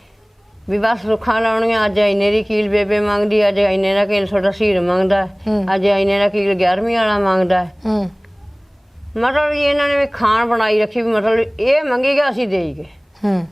ਵੀ ਬਸ ਰੁੱਖਾਂ ਲਾਉਣੀਆਂ ਅੱਜ ਇੰਨੇ ਦੀ ਕੀਲ ਬੇਬੇ ਮੰਗਦੀ ਅੱਜ ਇੰਨੇ ਦਾ ਕੀਲ ਤੁਹਾਡਾ ਸੀਰ ਮੰਗਦਾ। ਅੱਜ ਇੰਨੇ ਦਾ ਕੀਲ 11ਵੀਂ ਵਾਲਾ ਮੰਗਦਾ। ਹੂੰ। ਮਤਲਬ ਵੀ ਇਹਨਾਂ ਨੇ ਵੀ ਖਾਣ ਬਣਾਈ ਰੱਖੀ ਵੀ ਮਤਲਬ ਇਹ ਮੰਗੇਗਾ ਅਸੀਂ ਦੇਈ ਗਏ ਹੂੰ।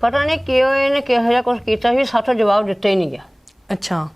ਪਤਾ ਨਹੀਂ ਕਿਉਂ ਇਹਨੇ ਕਿਹੋ ਜਿਹਾ ਕੁਝ ਕੀਤਾ ਸੀ ਸਾਥੋਂ ਜਵਾਬ ਦਿੱਤਾ ਹੀ ਨਹੀਂ ਗਿਆ। ਅੱਛਾ।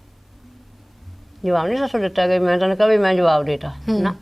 ਜਵਾਬ ਨਹੀਂ ਸਾਥੋਂ ਦਿੱਤਾ ਗਿਆ ਮੈਂ ਤਾਂ ਕਹਾਂ ਵੀ ਮੈਂ ਜਵਾਬ ਦੇਤਾ ਨਾ।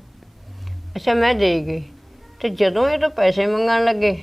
ਅੱਛਾ ਮੈਂ ਦੇ ਗਈ। ਤੇ ਜਦੋਂ ਇਹ ਤੋਂ ਪੈਸੇ ਮੰਗਣ ਲੱਗੇ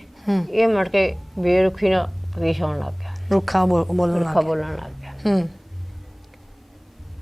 ਇਹ ਮੜ ਕੇ ਬੇਰੁਖੀ ਨਾਲ ਪੇਸ਼ ਆਉਣ ਲੱਗ ਗਿਆ। ਰੁੱਖਾ ਬੋਲ- ਬੋਲਣ ਰੁੱਖਾ ਲੱਗ ਬੋਲਣ ਲੱਗ ਗਿਆ। ਹੂੰ।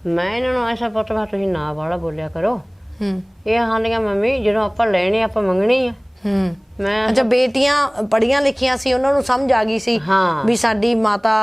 ਮੈਂ ਇਹਨਾਂ ਨੂੰ ਐਸਾ ਪੁੱਤ ਮੈਂ ਤੁਸੀਂ ਨਾ ਵਾਲਾ ਬੋਲਿਆ ਕਰੋ। ਹੂੰ। ਇਹ ਆਂਦੀਆਂ ਮੰਮੀ ਜਦੋਂ ਆਪਾਂ ਲੈਣੇ ਆਪਾਂ ਮੰਗਣੇ ਆ। ਹੂੰ। ਮੈਂ ਅੱਛਾ ਬੇਟੀਆਂ ਪੜੀਆਂ ਲਿਖੀਆਂ ਸੀ ਉਹਨਾਂ ਨੂੰ ਸਮਝ ਆ ਗਈ ਸੀ। ਵੀ ਸਾਡੀ ਮਾਤਾ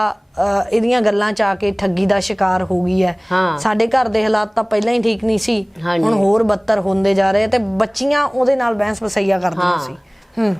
ਇਹਦੀਆਂ ਗੱਲਾਂ ਚ ਆ ਕੇ ਠੱਗੀ ਦਾ ਸ਼ਿਕਾਰ ਹੋ ਗਈ ਹੈ। ਸਾਡੇ ਘਰ ਦੇ ਹਾਲਾਤ ਤਾਂ ਪਹਿਲਾਂ ਹੀ ਠੀਕ ਨਹੀਂ ਸੀ। ਹੁਣ ਹੋਰ ਬੱਤਰ ਹੁੰਦੇ ਜਾ ਰਹੇ ਤੇ ਬੱਚੀਆਂ ਉਹਦੇ ਨਾਲ ਬਹਿਸ ਬਸਈਆ ਕਰਦੀਆਂ। ਸੀ। ਹੂੰ।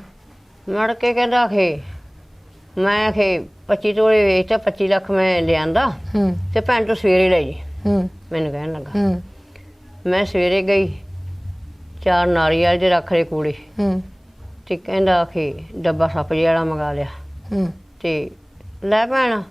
ਮੜ ਕੇ ਕਹਿੰਦਾ ਖੇ ਮੈਂ ਖੇ 25 ਤੋਲੇ ਵੇਚਤਾ 25 ਲੱਖ ਮੈਂ ਲਿਆਂਦਾ ਤੇ ਭੈਣ ਤੂੰ ਸਵੇਰੇ ਲੈ ਜੀ। ਹੂੰ। ਮੈਨੂੰ ਕਹਿਣ ਲੱਗਾ। ਹੂੰ। ਮੈਂ ਸਵੇਰੇ ਗਈ ਚਾਰ ਨਾਰੀਅਲ ਦੇ ਰੱਖ ਲਏ ਕੂੜੇ। ਹੂੰ। ਤੇ ਕਹਿੰਦਾ ਕਿ ਡੱਬਾ ਸੱਪ ਜਿਹਾ ਵਾਲਾ ਮੰਗਾ ਲਿਆ। ਹੂੰ। ਤੇ ਲੈ ਭੈਣ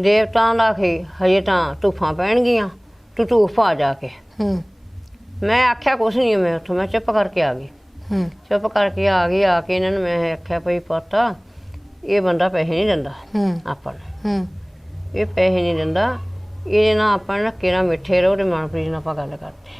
ਦੇਵਤਾਂ ਦਾ ਖੇ ਹਜੇ ਤਾਂ ਧੂਫਾਂ ਪੈਣਗੀਆਂ ਤੂੰ ਧੂਫ ਪਾ ਜਾ ਕੇ। ਹੂੰ। ਮੈਂ ਆਖਿਆ ਕੁਛ ਨਹੀਂ ਮੈਂ ਉੱਥੋਂ ਮੈਂ ਚੁੱਪ ਕਰਕੇ ਆ ਗਈ। ਹੂੰ। ਚੁੱਪ ਕਰਕੇ ਆ ਗਈ ਆ ਕੇ ਇਹਨਾਂ ਨੂੰ ਮੈਂ ਆਖਿਆ ਭਈ ਪੁੱਤ ਇਹ ਬੰਦਾ ਪੈਸੇ ਨਹੀਂ ਦਿੰਦਾ ਹੂੰ। ਆਪਾਂ ਨੂੰ। ਹੂੰ। ਇਹ ਪੈਸੇ ਨਹੀਂ ਦਿੰਦਾ ਇਹਦੇ ਨਾਲ ਆਪਾਂ ਨਾ ਕਿਹੜਾ ਮਿੱਠੇ ਰਹੋ ਤੇ ਮਨਪ੍ਰੀਤ ਨਾਲ ਆਪਾਂ ਗੱਲ ਕਰਦੇ।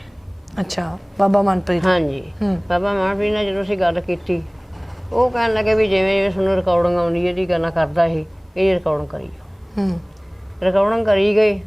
ਅੱਛਾ ਬਾਬਾ ਮਨਪ੍ਰੀਤ। ਹਾਂਜੀ। ਹੂੰ। ਬਾਬਾ ਮਨਪ੍ਰੀਤ ਨਾਲ ਜਦੋਂ ਅਸੀਂ ਗੱਲ ਕੀਤੀ ਉਹ ਕਹਿਣ ਲੱਗੇ ਵੀ ਜਿਵੇਂ ਜਿਵੇਂ ਤੁਹਾਨੂੰ ਰਿਕਾਰਡਿੰਗ ਆਉਂਦੀ ਹੈ ਇਹਦੀ ਗੱਲਾਂ ਕਰਦਾ ਇਹ ਇਹ ਰਿਕਾਰਡਿੰਗ ਕਰੀ ਹੂੰ। ਰਿਕਾਰਡਿੰਗ ਕਰੀ ਗਏ।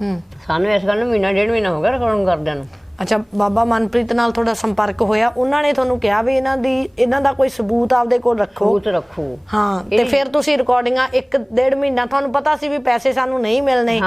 ਹੂੰ। ਸਾਨੂੰ ਇਸ ਗੱਲ ਨੂੰ ਮਹੀਨਾ ਡੇਢ ਮਹੀਨਾ ਹੋ ਗਿਆ ਰਿਕਾਰਡਿੰਗ ਕਰਦਿਆਂ ਨੂੰ। ਅੱਛਾ ਬਾਬਾ ਮਨਪ੍ਰੀਤ ਨਾਲ ਤੁਹਾਡਾ ਸੰਪਰਕ ਹੋਇਆ ਉਹਨਾਂ ਨੇ ਤੁਹਾਨੂੰ ਕਿਹਾ ਵੀ ਇਹਨਾਂ ਦੀ ਇਹਨਾਂ ਦਾ ਕੋਈ ਸਬੂਤ ਆਪਦੇ ਕੋਲ ਰੱਖੋ। ਖੂਤ ਰੱਖੋ। ਹਾਂ ਤੇ ਫਿਰ ਤੁਸੀਂ ਰਿਕਾਰਡਿੰਗਾਂ ਇੱਕ ਡੇਢ ਮਹੀਨਾ ਤੁਹਾਨੂੰ ਪਤਾ ਸੀ ਵੀ ਪੈਸੇ ਸਾਨੂੰ ਨਹੀਂ ਮਿਲਣੇ।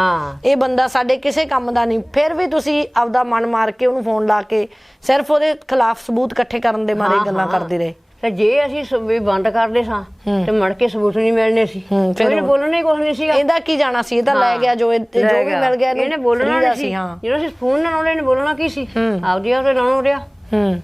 ਇਹ ਬੰਦਾ ਸਾਡੇ ਕਿਸੇ ਕੰਮ ਦਾ ਨਹੀਂ। ਫਿਰ ਵੀ ਤੁਸੀਂ ਆਪਦਾ ਮਨ ਮਾਰ ਕੇ ਉਹਨੂੰ ਫੋਨ ਲਾ ਕੇ ਸਿਰਫ ਉਹਦੇ ਖਿਲਾਫ ਸਬੂਤ ਇਕੱਠੇ ਕਰਨ ਦੇ ਮਾਰੇ ਗੱਲਾਂ। ਕਰਦੇ ਰਹੇ। ਤੇ ਜੇ ਅਸੀਂ ਸ- ਵੀ ਬੰਦ ਕਰਦੇ ਸਾਂ ਤੇ ਮੜ ਕੇ ਸਬੂਤ ਨਹੀਂ ਮਿਲਣੇ ਸੀ। ਹੂੰ, ਫਿਰ ਇਹਨੇ ਉਹ- ਬੋਲਣਾ ਹੀ ਕੁਝ ਨਹੀਂ ਸੀਗਾ। ਇਹਦਾ ਕੀ ਜਾਣਾ ਸੀ? ਇਹ ਤਾਂ ਲੈ ਹਾਂ, ਗਿਆ ਜੋ ਇਹ- ਜੋ ਵੀ ਮਿਲ ਗਿਆ ਇਹਨੂੰ ਇਹਨੇ ਬੋਲਣਾ free ਦਾ ਨਹੀਂ ਸੀ ਹਾਂ। ਜਦੋਂ ਅਸੀਂ ਫੋਨ ਨਾਲ ਉਹਨੇ ਬੋਲਣਾ ਕੀ ਸੀ? ਆਪਦੀ ਆਪ ਤੇ ਲਾਉਣਾ ਰਿਹਾ ਹੂੰ।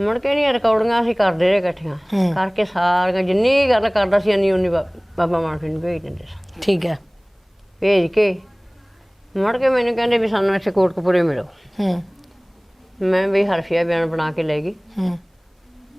ਮੁੜ ਕੇ ਨਹੀਂ ਰਿਕਾਰਡਿੰਗਾਂ ਅਸੀਂ ਕਰਦੇ ਰਹੇ ਇਕੱਠੀਆਂ। ਹੂੰ। ਕਰਕੇ ਸਾਰੀਆਂ ਜਿੰਨੀ ਗੱਲ ਕਰਦਾ ਸੀ ਇੰਨੀ ਉਨੀ ਬਾ- ਬਾਬਾ ਮਾਨਫੀ ਨੂੰ ਭੇਜ ਦਿੰਦੇ ਸਾਂ। ਠੀਕ ਹੈ। ਭੇਜ ਕੇ ਮੁੜ ਕੇ ਮੈਨੂੰ ਕਹਿੰਦੇ ਵੀ ਸਾਨੂੰ ਇੱਥੇ ਕੋਟਕਪੁਰੇ ਮਿਲੋ। ਹੂੰ। ਮੈਂ ਵੀ ਹਰਫੀਆ ਬਿਆਨ ਬਣਾ ਕੇ ਲੈ ਗਈ। ਹੂੰ।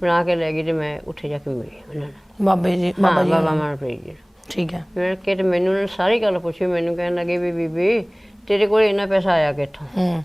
ਬਣਾ ਕੇ ਲੈ ਗਈ ਤੇ ਮੈਂ ਉੱਥੇ ਜਾ ਕੇ ਮਿਲੀ ਉਹਨਾਂ ਨਾਲ। ਬਾਬੇ ਜੀ ਬਾਬਾ ਹਾਂ, ਜੀ ਬਾਬਾ। ਮਾਨਪ੍ਰੀਤ ਜੀ ਠੀਕ ਹੈ। ਮਿਲ ਕੇ ਤੇ ਮੈਨੂੰ ਉਹਨਾਂ ਨੇ ਸਾਰੀ ਗੱਲ ਪੁੱਛੀ ਮੈਨੂੰ ਕਹਿਣ ਲੱਗੇ ਵੀ ਬੀਬੀ ਤੇਰੇ ਕੋਲ ਇੰਨਾ ਪੈਸਾ ਆਇਆ ਕਿੱਥੋਂ? ਹੂੰ।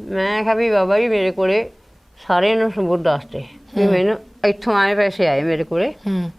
ਮੈਂ ਕਿਹਾ ਵੀ ਬਾਬਾ ਜੀ ਮੇਰੇ ਕੋਲੇ ਸਾਰੇ ਨੂੰ ਸਬੂਤ ਦੱਸਦੇ ਵੀ ਮੈਨੂੰ ਇੱਥੋਂ ਆਏ ਪੈਸੇ ਆਏ ਮੇਰੇ ਕੋਲੇ ਹੂੰ।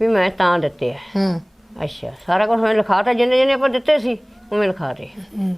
ਵੀ ਮੈਂ ਤਾਂ ਦਿੱਤੇ ਆ। ਹੂੰ। ਅੱਛਾ ਸਾਰਾ ਕੁਝ ਮੈਂ ਲਿਖਾਤਾ ਜਿੰਨੇ ਜਿੰਨੇ ਆਪਾਂ ਦਿੱਤੇ ਸੀ ਉਹ ਮੈਂ ਲਿਖਾਤੇ ਹੂੰ।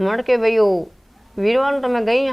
ਮੁੜ ਕੇ ਬਈ ਉਹ ਵੀਰਵਾਰ ਨੂੰ ਤਾਂ ਮੈਂ ਗਈ ਆ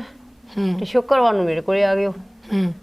ਹੂੰ। ਤੇ ਸ਼ੁੱਕਰਵਾਰ ਨੂੰ ਮੇਰੇ ਕੋਲੇ ਆ ਗਏ ਉਹ। ਹੂੰ।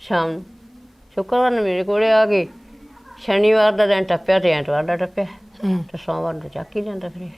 ਸ਼ਾਮ ਨੂੰ। ਸ਼ੁੱਕਰਵਾਰ ਨੂੰ ਮੇਰੇ ਕੋਲੇ ਆ ਗਏ। ਸ਼ਨੀਵਾਰ ਦਾ ਦਿਨ ਟੱਪਿਆ ਤੇ ਐਤਵਾਰ ਦਾ ਟੱਪਿਆ। ਹੂੰ। ਤੇ ਸੋਮਵਾਰ ਨੂੰ ਚੱਕ ਹੀ ਜਾਂਦਾ ਫਿਰ ਇਹ।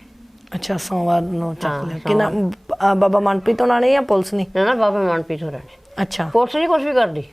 ਅੱਛਾ ਸੋਮਵਾਰ ਨੂੰ ਚੱਕ ਹਾਂ, ਲਿਆ। ਕਿੰਨਾ ਬਾਬਾ ਮਨਪ੍ਰੀਤ ਉਹਨਾਂ ਨੇ ਜਾਂ ਪੁਲਿਸ ਨੇ? ਨਾ ਨਾ ਬਾਬਾ ਮਨਪ੍ਰੀਤ ਹੋਰਾਂ ਨੇ। ਅੱਛਾ। ਪੁਲਿਸ ਨਹੀਂ ਕੁਝ ਵੀ ਕਰਦੀ।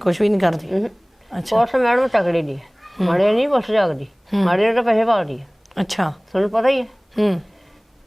ਕੁਝ ਵੀ ਨਹੀਂ ਕਰਦੀ? ਹੂੰ। ਅੱਛਾ। ਪੁਲਿਸ ਮੈਡਮ ਤਕੜੀ ਦੀ ਹੈ। ਮਾੜੇ ਨਹੀਂ ਪੁਲਿਸ ਜਾਗਦੀ। ਮਾੜੇ ਨੂੰ ਤਾਂ ਪੈਸੇ ਭਾਲਦੀ ਹੈ। ਅੱਛਾ। ਤੁਹਾਨੂੰ ਪਤਾ ਹੀ ਹੈ। ਹੂੰ।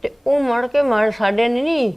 ਤੇ ਉਹ ਮੜ ਕੇ ਮੜ ਸਾਡੇ ਨੇ ਨਹੀਂ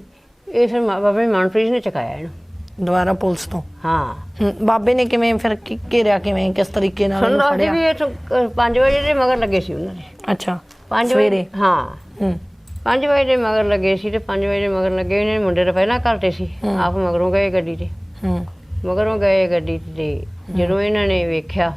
ਇਹ ਫਿਰ ਮਾ- ਬਾਬਾ ਮਨਪ੍ਰੀਤ ਨੇ ਚਕਾਇਆ ਇਹਨੂੰ। ਦੁਬਾਰਾ ਪੁਲਿਸ ਤੋਂ। ਹਾਂ। ਬਾਬੇ ਨੇ ਕਿਵੇਂ ਫਿਰ ਕੀ- ਘੇਰਿਆ ਕਿਵੇਂ ਕਿਸ ਤਰੀਕੇ ਨਾਲ ਦੱਸਦੇ ਫੜਿਆ? ਵੀ ਇਹ 5 ਵਜੇ ਦੇ ਮਗਰ ਲੱਗੇ ਸੀ ਉਹਨਾਂ ਦੇ ਅੱਛਾ 5 ਸਵੇਰੇ? ਵਜੇ ਹਾਂ। ਹੂੰ। 5 ਵਜੇ ਦੇ ਮਗਰ ਲੱਗੇ ਸੀ ਤੇ 5 ਵਜੇ ਦੇ ਮਗਰ ਲੱਗੇ ਇਹਨੇ ਮੁੰਡੇ ਤਾਂ ਪਹਿਲਾਂ ਘਰਤੇ ਸੀ। ਆਪ ਮਗਰੋਂ ਗਏ ਗੱਡੀ ਤੇ। ਹੂੰ। ਮਗਰੋਂ ਗਏ ਗੱਡੀ ਤੇ। ਜਦੋਂ ਇਹਨਾਂ ਨੇ ਵੇਖਿਆ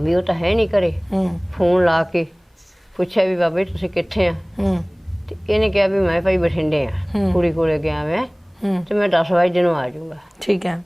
ਵੀ ਉਹ ਤਾਂ ਹੈ ਨਹੀਂ ਘਰੇ ਫੋਨ ਲਾ ਕੇ ਪੁੱਛਿਆ ਵੀ ਬਾਬੇ ਤੁਸੀਂ ਕਿੱਥੇ ਆ? ਹੂੰ। ਤੇ ਇਹਨੇ ਕਿਹਾ ਵੀ ਮੈਂ ਭਾਈ ਬਠਿੰਡੇ ਆ। ਹੂੰ। ਕੁੜੀ ਕੋਲੇ ਗਿਆ ਮੈਂ। ਹੂੰ। ਤੇ ਮੈਂ 10 ਵਜੇ ਨੂੰ ਆ ਜਾਊਂਗਾ ਠੀਕ ਹੈ।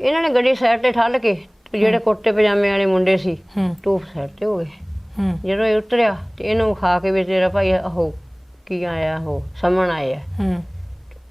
ਇਹਨਾਂ ਨੇ ਗੱਡੀ ਸਾਈਡ ਤੇ ਠੱਲ ਕੇ ਤੇ ਜਿਹੜੇ ਕੁੜਤੇ ਪਜਾਮੇ ਵਾਲੇ ਮੁੰਡੇ ਸੀ ਹੂੰ। ਟੂਫ ਸਾਈਡ ਤੇ ਹੋ ਗਏ। ਹੂੰ। ਜਦੋਂ ਇਹ ਉਤਰਿਆ ਤੇ ਇਹਨੂੰ ਖਾ ਕੇ ਵੀ ਤੇਰਾ ਭਾਈ ਉਹ ਕੀ ਆਇਆ ਉਹ ਸਮਣ ਆਇਆ। ਹੂੰ।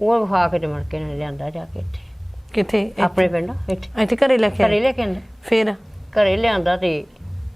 ਉਹ ਖਾ ਕੇ ਤੇ ਮੜ ਕੇ ਨੇ ਲਿਆਂਦਾ ਜਾ ਕੇ ਇੱਥੇ। ਕਿੱਥੇ? ਆਪਣੇ ਪਿੰਡ ਇੱਥੇ। ਇੱਥੇ ਘਰੇ ਲੈ ਕੇ ਘਰੇ? ਲੈ ਕੇ ਆਂਦਾ। ਫਿਰ? ਘਰੇ ਲਿਆਂਦਾ ਤੇ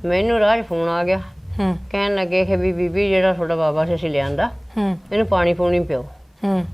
ਮੈਨੂੰ ਰਾਜ ਫੋਨ ਆ ਗਿਆ। ਹੂੰ। ਕਹਿਣ ਲੱਗੇ ਕਿ ਵੀ ਬੀਬੀ ਜਿਹੜਾ ਤੁਹਾਡਾ ਬਾਬਾ ਸੀ ਅਸੀਂ ਲਿਆਂਦਾ। ਹੂੰ। ਇਹਨੂੰ ਪਾਣੀ ਪੂਣੀ ਪਿਓ। ਹੂੰ।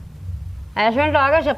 ਐਸ ਮਿੰਟ ਆ ਗਿਆ ਸਭ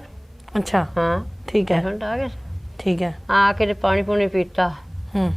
ਅੱਛਾ। ਹਾਂ। ਠੀਕ ਹੈ। ਮਿੰਟ ਆ ਗਿਆ ਸੀ। ਠੀਕ ਹੈ। ਆ ਕੇ ਤੇ ਪਾਣੀ ਪੂਣੀ ਪੀਤਾ। ਹੂੰ।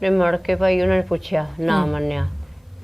ਤੇ ਮੜ ਕੇ ਭਾਈ ਉਹਨਾਂ ਨੇ ਪੁੱਛਿਆ ਨਾ ਮੰਨਿਆ।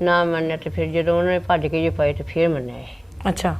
ਨਾ ਮੰਨਿਆ ਤੇ ਫਿਰ ਜਦੋਂ ਉਹਨਾਂ ਨੇ ਭੱਜ ਕੇ ਜੇ ਪਏ ਤੇ ਫਿਰ ਮੰਨਿਆ ਇਹ। ਅੱਛਾ।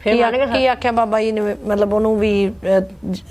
ਫਿਰ ਕੀ ਮੰਨ ਗਏ ਆ- ਕੀ ਆਖਿਆ ਬਾਬਾ ਜੀ ਨੇ? ਮਤਲਬ ਉਹਨੂੰ ਵੀ ਅਹ, ਜ-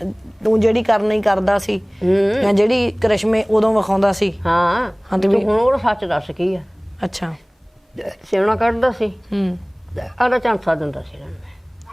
ਤੂੰ ਜਿਹੜੀ ਕਰਨਾ ਹੀ ਕਰਦਾ ਸੀ ਹੂੰ। ਜਾਂ ਜਿਹੜੀ ਕਰਿਸ਼ਮੇ ਉਦੋਂ ਵਿਖਾਉਂਦਾ ਸੀ। ਹਾਂ। ਹਾਂ ਤੇ ਤੂੰ ਵੀ- ਹੁਣ ਉਹ ਸੱਚ ਦੱਸ ਕੀ ਆ? ਅੱਛਾ। ਸਿਉਣਾ ਕੱਢਦਾ ਸੀ। ਹੂੰ। ਆਦਾ ਚਾਂਸਾ ਦਿੰਦਾ ਸੀ ਇਹਨਾਂ ਨੂੰ।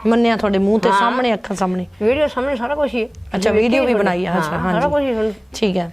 ਮੰਨਿਆ ਤੁਹਾਡੇ ਮੂੰਹ ਤੇ। ਸਾਹਮਣੇ ਅੱਖਾਂ ਸਾਹਮਣੇ। ਵੀਡੀਓ ਸਾਹਮਣੇ ਸਾਰਾ ਕੁਝ ਹੀ ਹੈ। ਅੱਛਾ, ਵੀਡੀਓ ਵੀ। ਬਣਾਈ ਹੈ, ਅੱਛਾ, ਹਾਂ। ਸਾਰਾ ਕੁਝ ਹੀ ਹੁਣ ਠੀਕ ਹੈ।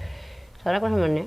ਸਾਰਾ ਕੁਝ ਮੰਨੇ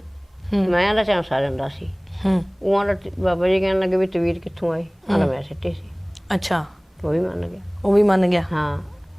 ਹੂੰ। ਮੈਂ ਆਦਾ ਚਾਂਸਾ ਦਿੰਦਾ ਸੀ। ਹੂੰ। ਉਹ ਆਂਦਾ ਬਾਬਾ ਜੀ ਕਹਿਣ ਲੱਗੇ ਵੀ ਤਵੀਰ ਕਿੱਥੋਂ ਆਈ? ਆਂਦਾ ਮੈਂ ਸਿੱਟੀ ਸੀ। ਅੱਛਾ। ਉਹ ਵੀ ਮੰਨ ਗਿਆ। ਉਹ ਵੀ ਮੰਨ ਗਿਆ। ਹਾਂ।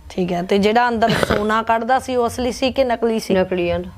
ਠੀਕ ਹੈ ਤੇ ਜਿਹੜਾ ਅੰਦਰ ਸੋਨਾ ਕੱਢਦਾ ਸੀ ਉਹ ਅਸਲੀ ਸੀ ਕਿ ਨਕਲੀ ਸੀ? ਨਕਲੀ ਆਂਦਾ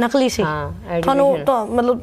ਨਕਲੀ ਸੀ? ਹਾਂ ਤੁਹਾਨੂੰ। ਤਾਂ ਮਤਲਬ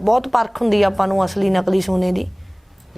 ਬਹੁਤ ਪਰਖ ਹੁੰਦੀ ਆ ਆਪਾਂ ਨੂੰ ਅਸਲੀ ਨਕਲੀ ਸੋਨੇ ਦੀ।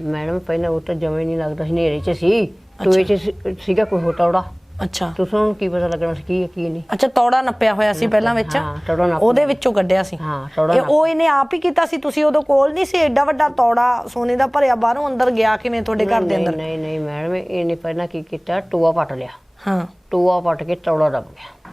ਮੈਡਮ ਪਹਿਲਾਂ ਉਹ ਤਾਂ ਜਮੇ ਨਹੀਂ ਲੱਗਦਾ ਸੀ ਨੇਰੇ 'ਚ ਸੀ। ਟੋਏ 'ਚ ਸੀ- ਸੀਗਾ ਕੋਈ ਹੋਟੌੜਾ ਅੱਛਾ। ਤੁਸੀਂ ਨੂੰ ਕੀ ਪਤਾ ਲੱਗਣਾ ਸੀ ਕੀ ਹੈ ਕੀ ਨਹੀਂ? ਅੱਛਾ ਤੌੜਾ ਨੱਪਿਆ ਹੋਇਆ ਸੀ ਪਹਿਲਾਂ ਵਿੱਚ? ਹਾਂ, ਤੌੜਾ ਨੱਪ ਉਹਦੇ ਵਿੱਚੋਂ ਕੱਢਿਆ ਸੀ। ਹਾਂ ਟੌੜਾ ਇਹ ਉਹ ਇਹਨੇ ਆਪ ਹੀ ਕੀਤਾ ਸੀ ਤੁਸੀਂ ਉਦੋਂ ਕੋਲ ਨਹੀਂ ਸੀ ਐਡਾ ਵੱਡਾ ਤੌੜਾ ਸੋਨੇ ਦਾ ਭਰਿਆ ਬਾਹਰੋਂ ਅੰਦਰ ਗਿਆ ਕਿਵੇਂ ਤੁਹਾਡੇ ਘਰ ਦੇ ਨਹੀਂ ਅੰਦਰ? ਨਹੀਂ ਨਹੀਂ ਮੈਡਮ ਇਹਨੇ ਪਹਿਲਾਂ ਕੀ ਕੀਤਾ ਟੋਆ ਪੱਟ ਲਿਆ। ਹਾਂ। ਟੋਆ ਪੱਟ ਕੇ ਤੌੜਾ ਦੱਬ ਗਿਆ।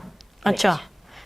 ਅੱਛਾ।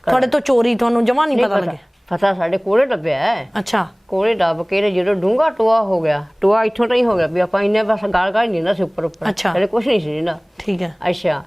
ਤੁਹਾਡੇ ਤੋਂ ਚੋਰੀ ਤੁਹਾਨੂੰ ਜਮਾ ਨਹੀਂ ਪਤਾ ਲੱਗਿਆ ਪਤਾ ਸਾਡੇ ਕੋਲੇ ਦੱਬਿਆ ਹੈ। ਅੱਛਾ। ਕੋਲੇ ਦੱਬ ਕੇ ਤੇ ਜਦੋਂ ਡੂੰਗਾ ਟੋਆ ਹੋ ਗਿਆ ਟੋਆ ਇੱਥੋਂ ਤਾਂ ਹੀ ਹੋ ਗਿਆ ਵੀ ਆਪਾਂ ਇੰਨੇ ਬਸ ਗਾਲ ਗਾਲ ਨਹੀਂ ਨਾ ਸੀ ਉੱਪਰ ਉੱਪਰ। ਅੱਛਾ। ਹਲੇ ਕੁਝ ਨਹੀਂ ਸੀ ਨਾ ਠੀਕ ਹੈ। ਅੱਛਾ।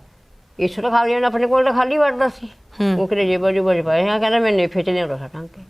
ਇੱਥੋਂ ਤਾਂ ਖਾਲੀ ਜਾਂਦਾ ਆਪਣੇ ਕੋਲ ਤਾਂ ਖਾਲੀ ਵੜਦਾ ਸੀ। ਹੂੰ। ਉਹ ਕਿਤੇ ਜੇਬਾਂ ਜੁਬਾਂ ਚ ਪਾਏ ਹਾਂ ਕਹਿੰਦਾ ਮੈਂ ਨੇਫੇ ਚ ਲਿਆਉਂਦਾ ਸਾਂ ਟੰਗ ਕੇ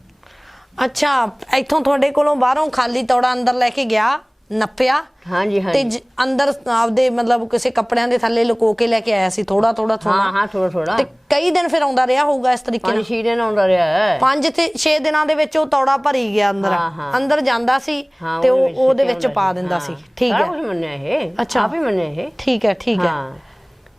ਅੱਛਾ ਇੱਥੋਂ ਤੁਹਾਡੇ ਕੋਲੋਂ ਬਾਹਰੋਂ ਖਾਲੀ ਤੌੜਾ ਅੰਦਰ ਲੈ ਕੇ ਗਿਆ। ਨੱਪਿਆ ਹਾਂਜੀ ਤੇ ਹਾਂਜੀ। ਜ- ਅੰਦਰ ਆਪਦੇ ਮਤਲਬ ਕਿਸੇ ਕੱਪੜਿਆਂ ਦੇ ਥੱਲੇ ਲੁਕੋ ਕੇ ਲੈ ਕੇ ਆਇਆ ਸੀ ਥੋੜਾ ਥੋੜਾ ਹਾਂ ਥੋੜਾ ਹਾਂ ਥੋੜਾ ਥੋੜਾ ਤੇ ਕਈ ਦਿਨ ਫਿਰ ਆਉਂਦਾ ਰਿਹਾ ਹੋਊਗਾ ਇਸ ਤਰੀਕੇ ਨਾਲ। ਪੰਜ ਛੇ ਦਿਨ ਆਉਂਦਾ ਰਿਹਾ ਹੈ। ਪੰਜ ਤੇ 6 ਦਿਨਾਂ ਦੇ ਵਿੱਚ ਉਹ ਤੌੜਾ ਭਰੀ ਗਿਆ ਅੰਦਰ। ਹਾਂ, ਹਾਂ। ਅੰਦਰ ਜਾਂਦਾ ਸੀ ਹਾਂ, ਤੇ ਉਹ ਉਹਦੇ ਵਿੱਚ ਪਾ। ਦਿੰਦਾ। ਸੀ। ਠੀਕ ਸਾਰਾ ਹੈ। ਕੁਝ ਮੰਨਿਆ ਇਹ? ਅੱਛਾ। ਆਪ ਹੀ ਮੰਨਿਆ ਇਹ? ਠੀਕ ਹੈ ਠੀਕ ਹੈ। ਹਾਂ।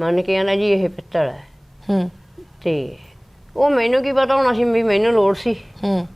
ਮੰਨ ਕੇ ਆਣਾ ਜੀ ਇਹ ਪਿੱਤਲ ਹੈ। ਹੂੰ। ਤੇ ਉਹ ਮੈਨੂੰ ਕੀ ਪਤਾ ਹੋਣਾ ਸੀ ਵੀ ਮੈਨੂੰ ਲੋੜ ਸੀ। ਹੂੰ।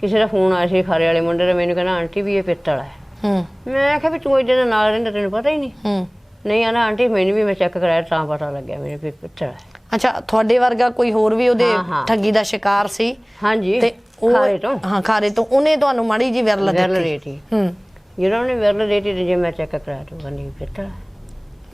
ਕਿਸੇ ਦਾ ਫੋਨ ਆਇਆ ਸੀ ਖਾਰੇ ਵਾਲੇ ਮੁੰਡੇ ਦਾ ਮੈਨੂੰ ਕਹਿੰਦਾ ਆਂਟੀ ਵੀ ਇਹ ਪਿੱਤਲ ਹੈ। ਹੂੰ। ਮੈਂ ਆਖਿਆ ਵੀ ਤੂੰ ਇਹਦੇ ਦੇ ਨਾਲ ਰਹਿੰਦਾ ਤੈਨੂੰ ਪਤਾ ਹੀ ਨਹੀਂ। ਹੂੰ। ਨਹੀਂ ਆਣਾ ਆਂਟੀ ਮੈਨੂੰ ਵੀ ਮੈਂ ਚੈੱਕ ਕਰਾਇਆ ਤਾਂ ਪਤਾ ਲੱਗਿਆ ਮੇਰੇ ਵੀ ਹੈ। ਅੱਛਾ ਤੁਹਾਡੇ ਵਰਗਾ ਕੋਈ ਹੋਰ ਵੀ ਉਹਦੇ ਹਾਂ, ਹਾਂ। ਠੱਗੀ ਦਾ ਸ਼ਿਕਾਰ ਸੀ? ਹਾਂਜੀ ਤੇ ਉਹ ਖਾਰੇ ਤੋਂ। ਹਾਂ ਖਾਰੇ ਤੋਂ। ਉਹਨੇ ਤੁਹਾਨੂੰ ਮਾੜੀ ਜੀ ਵਿਰਲ ਵਿਰਲ ਦਿੱਤੀ। ਰੇਟੀ। ਹੂੰ। ਜਦੋਂ ਉਹਨੇ ਵਿਰਲ ਰੇਟੀ ਤੇ ਜੇ ਮੈਂ ਚੈੱਕ ਕਰਾਇਆ ਤਾਂ ਕਹਿੰਦੀ ਵੀ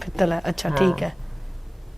ਪਿੱਤਲ ਹੈ। ਅੱਛਾ ਠੀਕ ਹੈ।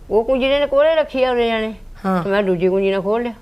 ਉਹ ਕੁੰਜੀ ਨੇ ਕੋਲੇ ਰੱਖੀ ਆ ਉਹਨੇ ਜਾਣੇ। ਹਾਂ। ਤੇ ਮੈਂ ਦੂਜੀ ਕੁੰਜੀ ਨਾਲ ਖੋਲ ਲਿਆ।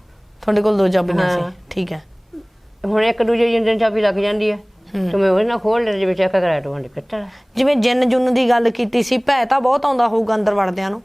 ਤੁਹਾਡੇ ਕੋਲ ਦੋ ਚਾਬੀਆਂ ਸੀ। ਠੀਕ ਹੈ। ਹੁਣ ਇੱਕ ਦੂਜੇ ਜਿੰਦੇ ਨੂੰ ਚਾਬੀ ਲੱਗ ਜਾਂਦੀ ਹੈ। ਤੇ ਮੈਂ ਉਹਦੇ ਨਾਲ ਖੋਲ ਲਿਆ ਜਿਵੇਂ ਚੈੱਕ ਕਰਾਇਆ ਤਾਂ ਕਹਿੰਦੀ ਪਿੱਤਲ ਜਿਵੇਂ ਜਿੰਨ ਜੁੰਨ ਦੀ ਗੱਲ ਕੀਤੀ ਸੀ ਭੈ ਤਾਂ ਬਹੁਤ ਆਉਂਦਾ ਹੋਊਗਾ ਅੰਦਰ ਵੜਦਿਆਂ ਨੂੰ।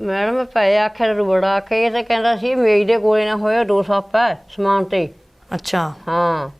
ਮੈਡਮ ਪਏ ਆਖਿਆ ਰੂ ਬੜਾ ਆਖਿਆ ਇਹ ਤਾਂ ਕਹਿੰਦਾ ਸੀ ਮੇਜ ਦੇ ਕੋਲੇ ਨਾ ਹੋਇਆ ਦੋ ਸੱਪ ਹੈ ਸਮਾਨ ਤੇ। ਅੱਛਾ। ਹਾਂ।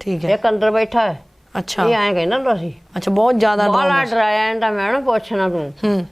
ਠੀਕ ਹੈ। ਇੱਕ ਅੰਦਰ ਬੈਠਾ ਹੈ। ਅੱਛਾ। ਇਹ ਐਂ ਕਹਿੰਦਾ ਹੁੰਦਾ ਸੀ। ਅੱਛਾ ਬਹੁਤ ਜ਼ਿਆਦਾ ਡਰਾਉਂਦਾ ਡਰਾਇਆ ਇਹਦਾ ਮੈਡਮ ਪੁੱਛਣਾ ਤੂੰ। ਹੂੰ।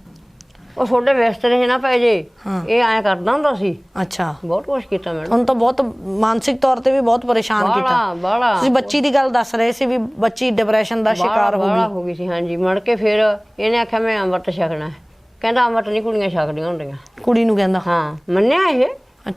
ਉਹ ਤੁਹਾਡੇ ਬਿਸਤਰੇ 'ਚ ਨਾ ਪੈ ਜੇ। ਇਹ ਐਂ ਕਰਦਾ ਹੁੰਦਾ ਸੀ। ਅੱਛਾ। ਬਹੁਤ ਕੁਛ ਕੀਤਾ ਮੈਡਮ। ਤੁਹਾਨੂੰ ਤਾਂ ਬਹੁਤ ਮਾਨਸਿਕ ਤੌਰ ਤੇ ਵੀ ਬਹੁਤ ਪਰੇਸ਼ਾਨ ਕੀਤਾ। ਬਾਲਾ ਤੁਸੀਂ ਬੱਚੀ ਦੀ ਗੱਲ ਦੱਸ ਰਹੇ ਸੀ ਵੀ ਬੱਚੀ ਡਿਪਰੈਸ਼ਨ ਦਾ ਸ਼ਿਕਾਰ ਹੋ ਗਈ। ਹੋ ਗਈ ਸੀ ਹਾਂਜੀ। ਮੜ ਕੇ ਫਿਰ ਇਹਨੇ ਆਖਿਆ ਮੈਂ ਅੰਮ੍ਰਿਤ ਛਕਣਾ ਹੈ। ਕਹਿੰਦਾ ਅੰਮ੍ਰਿਤ ਨਹੀਂ ਕੁੜੀਆਂ ਛਕਦੀਆਂ ਹੁੰਦੀਆਂ। ਕੁੜੀ ਨੂੰ ਕਹਿੰਦਾ। ਹਾਂ। ਮੰਨਿਆ ਇਹ?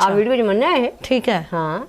ਆ। ਵੀਡੀਓ 'ਚ ਮੰਨਿਆ ਇਹ? ਠੀਕ ਹੈ। ਹਾਂ।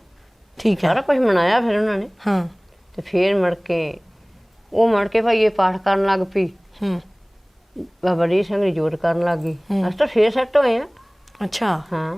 ਠੀਕ ਹੈ। ਸਾਰਾ ਕੁਝ ਮਨਾਇਆ ਫਿਰ ਉਹਨਾਂ ਨੇ। ਹਾਂ। ਤੇ ਫਿਰ ਮੜ ਕੇ ਉਹ ਮੜ ਕੇ ਭਾਈ ਇਹ ਪਾਠ ਕਰਨ ਲੱਗ ਪਈ। ਹੂੰ। ਬਾਬਾ ਜੀ ਸਿੰਘ ਕਰਨ ਲੱਗ ਗਈ। ਅਸੀਂ ਤਾਂ ਫੇਰ ਸੈੱਟ ਹੋਏ ਆ। ਅੱਛਾ। ਹਾਂ।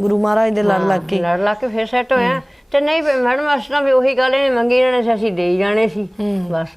ਗੁਰੂ ਮਹਾਰਾਜ ਦੇ ਲੜ ਲੱਗ ਕੇ ਲੜ ਲੱਗ ਕੇ ਫੇਰ ਸੈੱਟ ਹੋਏ ਆ। ਤੇ ਨਹੀਂ ਮੈਡਮ ਅਸੀਂ ਤਾਂ ਵੀ ਉਹੀ ਗੱਲ ਇਹਨੇ ਮੰਗੀ ਇਹਨਾਂ ਨੇ ਸੀ ਅਸੀਂ ਦੇ ਹੀ ਜਾਣੇ ਸੀ। ਬਸ।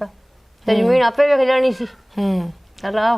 ਤੇ ਜ਼ਮੀਨ ਆਪੇ ਵਿਕ ਜਾਣੀ ਸੀ। ਹੂੰ।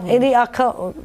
ਇਹਦੀ ਅੱਖ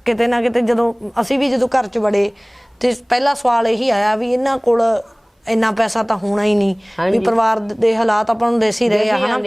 ਕਿਤੇ ਨਾ ਕਿਤੇ ਜਦੋਂ ਅਸੀਂ ਵੀ ਜਦੋਂ ਘਰ ਚ ਵੜੇ ਤੇ ਪਹਿਲਾ ਸਵਾਲ ਇਹੀ ਆਇਆ ਵੀ ਇਹਨਾਂ ਕੋਲ ਇੰਨਾ ਪੈਸਾ ਤਾਂ ਹੋਣਾ ਹੀ ਨਹੀਂ। ਵੀ। ਪਰਿਵਾਰ ਦੇ ਹਾਲਾਤ ਆਪਾਂ ਨੂੰ ਦੇਸੀ ਰਹੇ ਆ ਹਨਾ?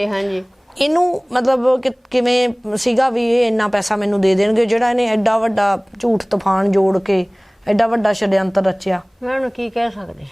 ਇਹਨੂੰ ਮਤਲਬ ਕਿ ਕਿਵੇਂ ਸੀਗਾ ਵੀ ਇਹ ਇੰਨਾ ਪੈਸਾ ਮੈਨੂੰ ਦੇ ਦੇਣਗੇ ਜਿਹੜਾ ਇਹਨੇ ਐਡਾ ਵੱਡਾ ਝੂਠ ਤੂਫਾਨ ਜੋੜ ਕੇ ਐਡਾ ਵੱਡਾ ਛੜਯੰਤਰ ਰਚਿਆ? ਮੈਂ ਉਹਨੂੰ ਕੀ ਕਹਿ ਸਕਦੇ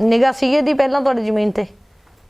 ਨਿਗਾ ਸੀ ਇਹਦੀ ਪਹਿਲਾਂ ਤੁਹਾਡੀ ਜ਼ਮੀਨ ਤੇ?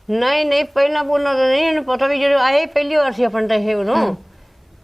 ਨਹੀਂ ਨਹੀਂ ਪਹਿਲਾਂ ਬੋਲਣਾ ਤਾਂ ਨਹੀਂ ਇਹਨੂੰ ਪਤਾ ਵੀ ਜਦੋਂ ਆਏ ਪਹਿਲੀ ਵਾਰ ਸੀ ਆਪਣ ਤਾਂ ਇਹ ਉਦੋਂ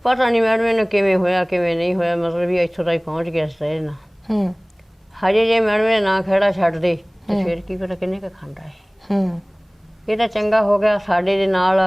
ਪਤਾ ਨਹੀਂ ਮੈਡਮ ਇਹਨੂੰ ਕਿਵੇਂ ਹੋਇਆ ਕਿਵੇਂ ਨਹੀਂ ਹੋਇਆ ਮਤਲਬ ਵੀ ਇੱਥੋਂ ਤਾਈਂ ਪਹੁੰਚ ਗਿਆ ਸੀ ਇਹ ਨਾ। ਹੂੰ। ਹਜੇ ਜੇ ਮੈਡਮ ਇਹ ਨਾ ਖੜਾ ਛੱਡ ਦੇ ਤੇ ਫਿਰ ਕੀ ਪਤਾ ਕਿੰਨੇ ਕ ਖਾਂਦਾ ਹੈ ਹੂੰ। ਇਹ ਤਾਂ ਚੰਗਾ ਹੋ ਗਿਆ ਸਾਡੇ ਦੇ ਨਾਲ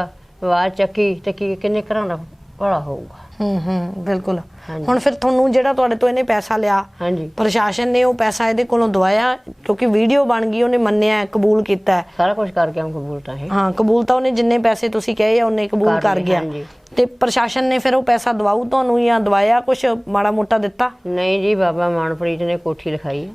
ਆਵਾਜ਼ ਚੱਕੀ ਤੇ ਕੀ ਕਿੰਨੇ ਘਰਾਂ ਦਾ ਭਲਾ ਹੋਊਗਾ। ਹੂੰ ਹੂੰ ਬਿਲਕੁਲ। ਹਾਂਜੀ। ਹੁਣ ਫਿਰ ਤੁਹਾਨੂੰ ਜਿਹੜਾ ਤੁਹਾਡੇ ਤੋਂ ਇਹਨੇ ਪੈਸਾ ਲਿਆ ਹਾਂਜੀ। ਪ੍ਰਸ਼ਾਸਨ ਨੇ ਉਹ ਪੈਸਾ ਇਹਦੇ ਕੋਲੋਂ ਦਵਾਇਆ ਕਿਉਂਕਿ ਵੀਡੀਓ ਬਣ ਗਈ ਉਹਨੇ ਮੰਨਿਆ ਕਬੂਲ ਕੀਤਾ ਹੈ। ਸਾਰਾ ਕੁਝ ਕਰਕੇ ਹਮ ਕਬੂਲਤਾ ਹੈ ਹਾਂ ਕਬੂਲ ਤਾਂ ਉਹਨੇ ਜਿੰਨੇ ਪੈਸੇ ਤੁਸੀਂ ਕਹੇ ਆ ਉਹਨੇ ਕਬੂਲ ਕਰ ਕਰ ਲਏ, ਗਿਆ। ਹਾਂਜੀ। ਤੇ ਪ੍ਰਸ਼ਾਸਨ ਨੇ ਫਿਰ ਉਹ ਪੈਸਾ ਦਵਾਉ ਤੁਹਾਨੂੰ ਜਾਂ ਦਵਾਇਆ ਕੁਝ ਮਾੜਾ ਮੋਟਾ ਦਿੱਤਾ? ਨਹੀਂ ਜੀ ਬਾਬਾ ਮਾਨਪ੍ਰੀਤ ਨੇ ਕੋਠੀ ਲਿਖਾਈ ਹੈ।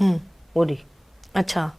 ਹੂੰ। ਉਹਦੀ। ਅੱਛਾ।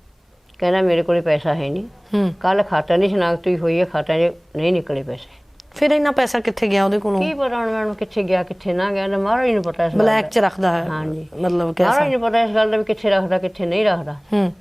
ਕਹਿੰਦਾ ਮੇਰੇ ਕੋਲੇ ਪੈਸਾ ਹੈ ਨਹੀਂ। ਹੂੰ। ਕੱਲ ਖਾਤਾ ਨਹੀਂ ਸ਼ਨਾਖਤ ਹੋਈ ਹੋਈ ਹੈ ਖਾਤਾ 'ਚ ਨਹੀਂ ਨਿਕਲੇ ਪੈਸੇ। ਫਿਰ ਇੰਨਾ ਪੈਸਾ ਕਿੱਥੇ ਗਿਆ ਉਹਦੇ ਕੋਲੋਂ? ਕੀ ਪਤਾ ਹੁਣ ਮੈਨੂੰ ਕਿੱਥੇ ਗਿਆ ਕਿੱਥੇ ਨਾ ਗਿਆ ਨਾ ਮਹਾਰਾਜ ਨੂੰ ਪਤਾ ਇਸ ਗੱਲ ਬਲੈਕ ਚ ਰੱਖਦਾ ਹੈ। ਹਾਂਜੀ। ਮਤਲਬ ਕਹਿ ਮਹਾਰਾਜ ਨੂੰ ਪਤਾ ਇਸ ਗੱਲ ਦਾ ਵੀ ਕਿੱਥੇ ਰੱਖਦਾ ਕਿੱਥੇ ਨਹੀਂ ਰੱਖਦਾ। ਹੂੰ।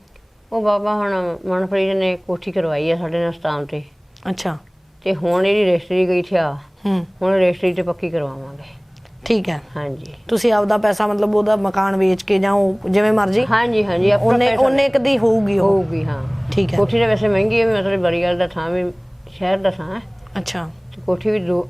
ਉਹ ਬਾਬਾ ਹੁਣ ਮਨਪ੍ਰੀਤ ਨੇ ਕੋਠੀ ਕਰਵਾਈ ਹੈ ਸਾਡੇ ਨਾਲ ਸਤਾਮ ਤੇ। ਅੱਛਾ। ਤੇ ਹੁਣ ਇਹਦੀ ਰਜਿਸਟਰੀ ਗਈ ਥਿਆ ਹੂੰ। ਹੁਣ ਰਜਿਸਟਰੀ ਤੇ ਪੱਕੀ ਕਰਵਾਵਾਂਗੇ। ਠੀਕ ਹੈ। ਹਾਂਜੀ। ਤੁਸੀਂ ਆਪਦਾ ਪੈਸਾ ਮਤਲਬ ਉਹਦਾ ਮਕਾਨ ਵੇਚ ਕੇ ਜਾਂ ਉਹ ਜਿਵੇਂ ਮਰਜ਼ੀ। ਹਾਂਜੀ ਹਾਂਜੀ ਆਪਣਾ ਉਹਨੇ ਪੈਸਾ ਉਹਨੇ ਕਦੀ ਹੋਊਗੀ ਉਹ। ਹੋਊਗੀ ਹਾਂ। ਠੀਕ ਹੈ। ਕੋਠੀ ਤਾਂ ਵੈਸੇ ਮਹਿੰਗੀ ਹੈ ਮਤਲਬ ਬਰੀਗਲ ਦਾ ਥਾਂ ਵੀ ਸ਼ਹਿਰ ਦਾ ਥਾਂ ਹੈ। ਅੱਛਾ। ਤੇ ਕੋਠੀ ਵੀ ਦੂ-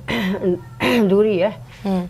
ਦੂਰੀ ਹੈ। ਹੂੰ।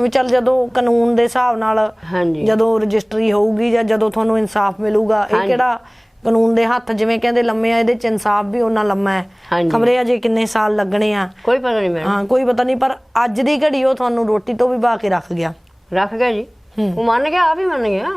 ਵੀ ਚੱਲ ਜਦੋਂ ਕਾਨੂੰਨ ਦੇ ਹਿਸਾਬ ਨਾਲ ਹਾਂਜੀ। ਜਦੋਂ ਰਜਿਸਟਰੀ ਹੋਊਗੀ ਜਾਂ ਜਦੋਂ ਤੁਹਾਨੂੰ ਇਨਸਾਫ ਮਿਲੂਗਾ ਇਹ ਹਾਂਜੀ। ਕਿਹੜਾ ਕਾਨੂੰਨ ਦੇ ਹੱਥ ਜਿਵੇਂ ਕਹਿੰਦੇ ਲੰਮੇ ਆ ਇਹਦੇ ਚ ਇਨਸਾਫ ਵੀ ਉਹਨਾਂ ਲੰਮਾ ਹੈ। ਹਾਂਜੀ। ਖਬਰੇ ਅਜੇ ਕਿੰਨੇ ਸਾਲ ਲੱਗਣੇ ਆ? ਕੋਈ ਪਤਾ ਨਹੀਂ ਮੈਡਮ। ਹਾਂ ਕੋਈ ਪਤਾ ਨਹੀਂ ਪਰ ਅੱਜ ਦੀ ਘੜੀ ਉਹ ਤੁਹਾਨੂੰ ਰੋਟੀ ਤੋਂ ਵੀ ਬਾ ਕੇ ਰੱਖ ਗਿਆ। ਰੱਖ ਗਿਆ ਜੀ। ਉਹ ਮੰਨ ਗਿਆ ਆ ਵੀ ਮੰਨ ਗਿਆ।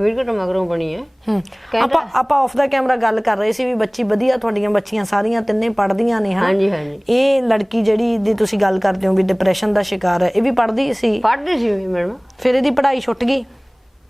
ਵੀਡੀਓ ਤਾਂ ਮਗਰੋਂ ਬਣੀ ਹੈ। ਆਪਾਂ ਆਪਾਂ ਆਫ ਦਾ ਕੈਮਰਾ ਗੱਲ ਕਰ ਰਹੇ ਸੀ ਵੀ ਬੱਚੀ ਵਧੀਆ ਤੁਹਾਡੀਆਂ ਬੱਚੀਆਂ ਸਾਰੀਆਂ ਤਿੰਨੇ ਪੜ੍ਹਦੀਆਂ ਨੇ ਹਾਂ ਹਾਂਜੀ ਹਾਂਜੀ। ਇਹ ਲੜਕੀ ਜਿਹੜੀ ਦੀ ਤੁਸੀਂ ਗੱਲ ਕਰਦੇ ਹੋ ਵੀ ਡਿਪਰੈਸ਼ਨ ਦਾ ਸ਼ਿਕਾਰ ਹੈ ਇਹ ਵੀ ਪੜ੍ਹਦੀ ਸੀ? ਪੜ੍ਹਦੇ ਸੀ ਮੈਡਮ। ਫਿਰ ਇਹਦੀ ਪੜ੍ਹਾਈ ਛੁੱਟ ਗਈ?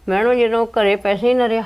ਮੈਡਮ ਜਦੋਂ ਘਰੇ ਪੈਸੇ ਹੀ ਨਾ ਰਿਹਾ।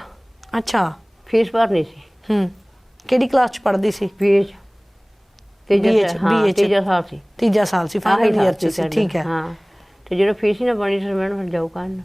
ਅੱਛਾ। ਫੀਸ ਭਰਨੀ ਸੀ। ਹੂੰ। ਕਿਹੜੀ ਕਲਾਸ ਚ ਪੜ੍ਹਦੀ ਸੀ? ਬੀਏ ਤੀਜਾ। ਤੀਜਾ ਸਾਲ ਸੀ। ਤੀਜਾ ਸਾਲ ਸੀ ਫਾਈਨਲ ਚ ਸੀ। ਠੀਕ ਹੈ। ਹਾਂ। ਤੇ ਜਦੋਂ ਫੀਸ ਹੀ ਨਾ ਬਣੀ ਸੀ ਮੈਡਮ ਫਿਰ ਜਾਊ ਕਾਹਨ?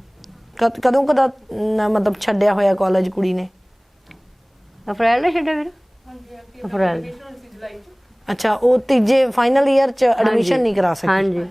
ਕਦ- ਕਦੋਂ ਕਦਾ ਨ- ਮਤਲਬ ਛੱਡਿਆ ਹੋਇਆ ਕਾਲਜ ਕੁੜੀ ਨੇ? ਅਪ੍ਰੈਲ ਦੇ ਛੱਡੇ ਵੀਰ ਅਪ੍ਰੈਲ। ਦੇ। ਅੱਛਾ ਉਹ ਤੀਜੇ ਫਾਈਨਲ ਈਅਰ ਚ ਐਡਮਿਸ਼ਨ ਹਾਂਜੀ। ਨਹੀਂ ਕਰਾ ਸਕੀ। ਹਾਂਜੀ।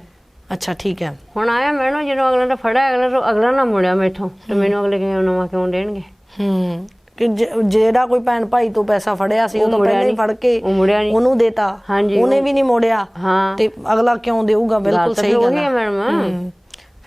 ਅੱਛਾ ਠੀਕ ਹੈ। ਹੁਣ ਆਇਆ ਮੈਡਮ ਜਦੋਂ ਅਗਲਾ ਤਾਂ ਫੜਿਆ ਅਗਲਾ ਤੋਂ ਅਗਲਾ ਨਾ ਮੁੜਿਆ ਮੈਥੋਂ। ਤੇ ਮੈਨੂੰ ਅਗਲੇ ਕਿਉਂ ਨਵਾਂ ਕਿਉਂ ਦੇਣਗੇ? ਹੂੰ। ਕਿ ਜ- ਜਿਹੜਾ ਕੋਈ ਭੈਣ ਭਾਈ ਤੋਂ ਪੈਸਾ ਫੜਿਆ ਸੀ ਉਹ ਉਹ ਤਾਂ ਮੁੜਿਆ ਪਹਿਲਾਂ ਹੀ ਨਹੀਂ। ਫੜ ਕੇ ਉਹ ਮੁੜਿਆ ਨਹੀਂ। ਉਹਨੂੰ ਦੇਤਾ। ਹਾਂਜੀ, ਉਹਨੇ ਉਹ- ਵੀ ਨਹੀਂ ਮੋੜਿਆ। ਹਾਂ। ਤੇ ਅਗਲਾ ਕਿਉਂ ਦੇਊਗਾ? ਬਿਲਕੁਲ ਗੱਲ ਤਾਂ ਸਹੀ ਫਿਰ ਗੱਲ ਉਹੀ ਹੈ ਹੈ ਮੈਡਮ ਹੂੰ।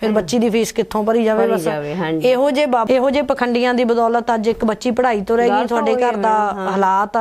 ਫਿਰ ਬੱਚੀ ਦੀ ਫੀਸ ਕਿੱਥੋਂ ਭਰੀ ਜਾਵੇ ਭਰੀ ਬਸ ਜਾਵੇ, ਹਾਂਜੀ। ਇਹੋ ਜੇ ਇਹੋ ਜੇ ਪਖੰਡੀਆਂ ਦੀ ਬਦੌਲਤ ਅੱਜ ਇੱਕ ਬੱਚੀ ਪੜ੍ਹਾਈ ਤੋਂ ਰਹਿ ਗਈ ਤੁਹਾਡੇ ਘਰ ਦਾ ਹਾਂ। ਹਾਲਾਤ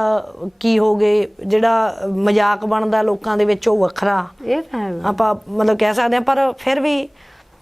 ਕੀ ਹੋ ਗਏ ਜਿਹੜਾ ਮਜ਼ਾਕ ਬਣਦਾ ਲੋਕਾਂ ਦੇ ਵਿੱਚ ਉਹ ਵੱਖਰਾ ਇਹ ਤਾਂ ਹੈ ਮੈਡਮ। ਆਪਾਂ ਮਤਲਬ ਕਹਿ ਸਕਦੇ ਹਾਂ ਪਰ ਫਿਰ ਵੀ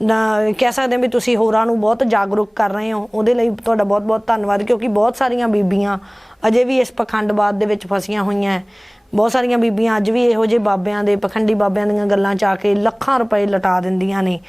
ਨਾ- ਕਹਿ ਸਕਦੇ ਹਾਂ ਵੀ ਤੁਸੀਂ ਹੋਰਾਂ ਨੂੰ ਬਹੁਤ ਜਾਗਰੂਕ ਕਰ ਰਹੇ ਹੋ ਉਹਦੇ ਲਈ ਤੁਹਾਡਾ ਬਹੁਤ-ਬਹੁਤ ਧੰਨਵਾਦ ਕਿਉਂਕਿ ਬਹੁਤ ਸਾਰੀਆਂ ਬੀਬੀਆਂ ਅਜੇ ਵੀ ਇਸ ਪਖੰਡਵਾਦ ਦੇ ਵਿੱਚ ਫਸੀਆਂ ਹੋਈਆਂ ਹੈ। ਬਹੁਤ ਸਾਰੀਆਂ ਬੀਬੀਆਂ ਅੱਜ ਵੀ ਇਹੋ ਜਿਹੇ ਬਾਬਿਆਂ ਦੇ ਪਖੰਡੀ ਬਾਬਿਆਂ ਦੀਆਂ ਗੱਲਾਂ ਚ ਆ ਕੇ ਲੱਖਾਂ ਰੁਪਏ ਲਟਾ ਦਿੰਦੀਆਂ ਨੇ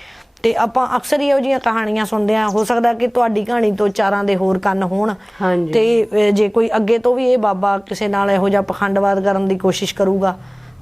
ਤੇ ਆਪਾਂ ਅਕਸਰ ਹੀ ਇਹੋ ਜਿਹੀਆਂ ਕਹਾਣੀਆਂ ਸੁਣਦੇ ਆ ਹੋ ਸਕਦਾ ਕਿ ਤੁਹਾਡੀ ਕਹਾਣੀ ਤੋਂ ਚਾਰਾਂ ਦੇ ਹੋਰ ਕੰਨ ਹੋਣ। ਹਾਂਜੀ। ਤੇ ਜੇ ਕੋਈ ਅੱਗੇ ਤੋਂ ਵੀ ਇਹ ਬਾਬਾ ਕਿਸੇ ਨਾਲ ਇਹੋ ਜਿਹਾ ਪਖੰਡਵਾਦ ਕਰਨ ਦੀ ਕੋਸ਼ਿਸ਼ ਕਰੂਗਾ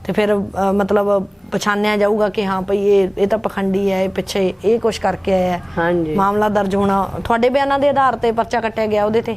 ਤੇ ਫਿਰ ਮਤਲਬ ਪਛਾਣਿਆ ਜਾਊਗਾ ਕਿ ਹਾਂ ਭਈ ਇਹ ਇਹ ਤਾਂ ਪਖੰਡੀ ਹੈ ਇਹ ਪਿੱਛੇ ਇਹ ਕੁਛ ਕਰਕੇ ਆਇਆ ਹੈ। ਹਾਂਜੀ। ਮਾਮਲਾ ਦਰਜ ਹੋਣਾ ਤੁਹਾਡੇ ਬਿਆਨਾਂ ਦੇ ਆਧਾਰ ਤੇ ਪਰਚਾ ਕੱਟਿਆ ਗਿਆ ਉਹਦੇ ਤੇ?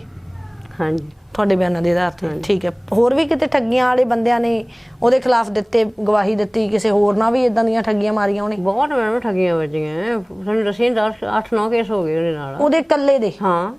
ਹਾਂਜੀ। ਤੁਹਾਡੇ ਬਿਆਨਾਂ ਦੇ ਆਧਾਰ ਤੇ। ਠੀਕ ਹੈ। ਹੋਰ ਵੀ ਕਿਤੇ ਠੱਗੀਆਂ ਵਾਲੇ ਬੰਦਿਆਂ ਨੇ ਉਹਦੇ ਖਿਲਾਫ ਦਿੱਤੇ ਗਵਾਹੀ ਦਿੱਤੀ ਕਿਸੇ ਹੋਰ ਨਾਲ ਵੀ ਇਦਾਂ ਦੀਆਂ ਠੱਗੀਆਂ ਮਾਰੀਆਂ ਉਹਨੇ? ਬਹੁਤ ਮੈਡਮ ਠੱਗੀਆਂ ਵੱਜੀਆਂ। ਸਾਨੂੰ ਦੱਸੀ 10 8 9 ਕੇਸ ਹੋ ਗਏ ਉਹਦੇ ਨਾਲ। ਉਹਦੇ ਇਕੱਲੇ ਦੇ? ਹਾਂ।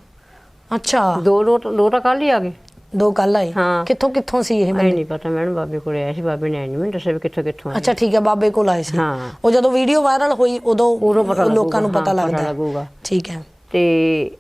ਅੱਛਾ। ਦੋ ਦੋ ਦੋ ਤਾਂ ਕੱਲ ਹੀ ਆ ਗਏ। ਦੋ ਕੱਲ ਆਏ। ਕਿੱਥੋਂ ਕਿੱਥੋਂ ਸੀ ਇਹ ਬੰਦੇ? ਨਹੀਂ ਪਤਾ ਮੈਡਮ ਬਾਬੇ ਕੋਲੇ ਆਏ ਸੀ ਬਾਬੇ ਨੇ ਨਹੀਂ ਮੈਨੂੰ ਦੱਸਿਆ ਵੀ ਕਿੱਥੋਂ ਕਿੱਥੋਂ ਅੱਛਾ ਠੀਕ ਹੈ ਬਾਬੇ ਕੋਲ ਆਏ ਸੀ। ਉਹ ਜਦੋਂ ਵੀਡੀਓ ਵਾਇਰਲ ਹੋਈ ਉਦੋਂ ਲੋਕਾਂ ਨੂੰ ਪਤਾ ਲੱਗਦਾ। ਠੀਕ ਹੈ। ਤੇ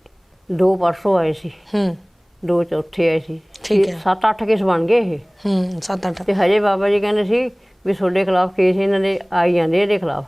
ਦੋ ਪਰਸੋਂ ਆਏ ਸੀ। ਹੂੰ। ਦੋ ਚੌਥੇ ਆਏ ਸੀ। ਠੀਕ ਹੈ। 7-8 ਕੇਸ ਬਣ ਗਏ ਇਹ। ਹੂੰ ਸੱਤ ਅੱਠ। ਤੇ ਹਜੇ ਬਾਬਾ ਜੀ ਕਹਿੰਦੇ ਸੀ ਵੀ ਤੁਹਾਡੇ ਖਿਲਾਫ ਕੇਸ ਇਹਨਾਂ ਦੇ ਆਈ ਜਾਂਦੇ ਇਹਦੇ ਖਿਲਾਫ।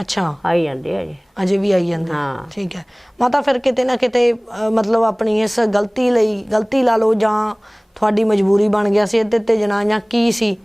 ਅੱਛਾ। ਆਈ ਜਾਂਦੇ ਆ ਜੀ ਅਜੇ ਵੀ ਆਈ ਜਾਂਦੇ ਹਾਂ। ਠੀਕ ਹੈ। ਮਾਤਾ ਫਿਰ ਕਿਤੇ ਨਾ ਕਿਤੇ ਮਤਲਬ ਆਪਣੀ ਇਸ ਗਲਤੀ ਲਈ ਗਲਤੀ ਲਾ ਲਓ ਜਾਂ ਤੁਹਾਡੀ ਮਜਬੂਰੀ ਬਣ ਗਿਆ ਸੀ ਇਹਦੇ ਤੇ ਜਣਾ ਜਾਂ ਕੀ ਸੀ?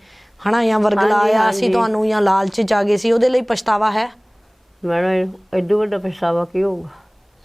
ਹਨਾ ਜਾਂ ਵਰਗਲਾਇਆ ਸੀ। ਤੁਹਾਨੂੰ ਜਾਂ ਲਾਲਚ ਚ ਆ ਗਏ ਸੀ ਉਹਦੇ ਲਈ ਪਛਤਾਵਾ ਹੈ? ਮੈਡਮ ਐਡੋ ਵੱਡਾ ਪਛਤਾਵਾ ਕੀ ਹੋਊਗਾ?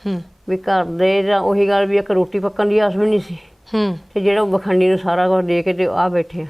ਹੂੰ। ਵੀ ਘਰ ਦੇ ਜਾਂ ਉਹੀ ਗੱਲ ਵੀ ਇੱਕ ਰੋਟੀ ਪੱਕਣ ਦੀ ਆਸ ਵੀ ਨਹੀਂ ਸੀ। ਹੂੰ। ਤੇ ਜਿਹੜਾ ਬਖੰਡੀ ਨੂੰ ਸਾਰਾ ਕੁਝ ਦੇ ਕੇ ਤੇ ਆ ਬੈਠੇ ਆ।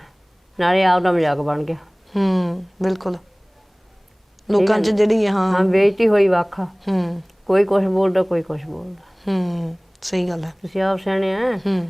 ਨਾਲੇ ਆਪ ਦਾ ਮਜ਼ਾਕ ਬਣ ਗਿਆ। ਹੂੰ ਬਿਲਕੁਲ। ਲੋਕਾਂ ਚ ਜਿਹੜੀ ਹਾਂ। ਹਾਂ ਬੇਇੱਜ਼ਤੀ ਹੋਈ ਵਾਖਾ ਹੂੰ। ਕੋਈ ਕੁਝ ਬੋਲਦਾ ਕੋਈ ਕੁਝ ਬੋਲਦਾ। ਹੂੰ ਸਹੀ ਗੱਲ ਹੈ। ਤੁਸੀਂ ਆਪ ਸਿਆਣੇ ਆ। ਹੂੰ।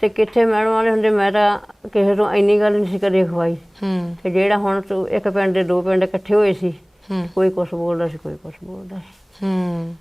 ਤੇ ਕਿੱਥੇ ਮੈਡਮ ਵਾਲੇ ਹੁੰਦੇ ਮੈਂ ਤਾਂ ਕਿਸੇ ਤੋਂ ਇੰਨੀ ਗੱਲ ਨਹੀਂ ਸੀ ਕਦੇ ਖਵਾਈ। ਹੂੰ। ਤੇ ਜਿਹੜਾ ਹੁਣ ਤੂੰ ਇੱਕ ਪਿੰਡ ਦੇ ਦੋ ਪਿੰਡ ਇਕੱਠੇ ਹੋਏ ਸੀ ਹੂੰ। ਕੋਈ ਕੁਝ ਬੋਲਦਾ ਸੀ ਕੋਈ ਕੁਝ ਬੋਲਦਾ ਸੀ। ਹੂੰ।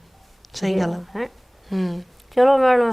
ਸਹੀ ਗੱਲ ਹੈ। ਹੈਂ। ਚਲੋ ਮੈਡਮ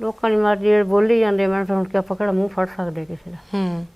ਲੋਕਾਂ ਦੀ ਮਰਜ਼ੀ ਹੈ, ਬੋਲੀ ਜਾਂਦੇ ਮੈਂ ਤਾਂ ਹੁਣ ਪਕੜ ਮੂੰਹ ਫੜ ਸਕਦੇ ਕਿਸੇ ਦਾ। ਹੂੰ।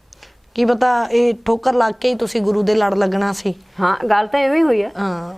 ਕੀ ਪਤਾ ਇਹ ਠੋਕਰ ਲੱਗ ਕੇ ਹੀ ਤੁਸੀਂ ਗੁਰੂ ਦੇ ਲੜ ਲੱਗਣਾ ਸੀ। ਹਾਂ ਗੱਲ ਤਾਂ ਐਵੇਂ ਹੋਈ ਆ। ਹਾਂ।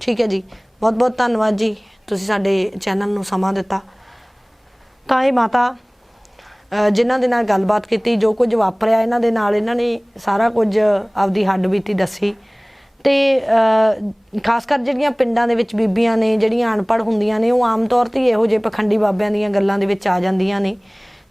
ਠੀਕ ਹੈ ਜੀ। ਬਹੁਤ ਬਹੁਤ ਧੰਨਵਾਦ ਜੀ ਤੁਸੀਂ ਸਾਡੇ ਚੈਨਲ ਨੂੰ ਸਮਾਂ ਦਿੱਤਾ। ਤਾਂ ਇਹ ਮਾਤਾ ਜਿਨ੍ਹਾਂ ਦੇ ਨਾਲ ਗੱਲਬਾਤ ਕੀਤੀ ਜੋ ਕੁਝ ਵਾਪਰਿਆ ਇਹਨਾਂ ਦੇ ਨਾਲ ਇਹਨਾਂ ਨੇ ਸਾਰਾ ਕੁਝ ਆਪਦੀ ਹੱਡ ਬੀਤੀ ਦੱਸੀ। ਤੇ ਖਾਸ ਕਰ ਜਿਹੜੀਆਂ ਪਿੰਡਾਂ ਦੇ ਵਿੱਚ ਬੀਬੀਆਂ ਨੇ, ਜਿਹੜੀਆਂ ਅਨਪੜ੍ਹ ਹੁੰਦੀਆਂ ਨੇ, ਉਹ ਆਮ ਤੌਰ ਤੇ ਇਹੋ ਜਿਹੇ ਪਖੰਡੀ ਬਾਬਿਆਂ ਦੀਆਂ ਗੱਲਾਂ ਦੇ ਵਿੱਚ ਆ ਜਾਂਦੀਆਂ ਨੇ।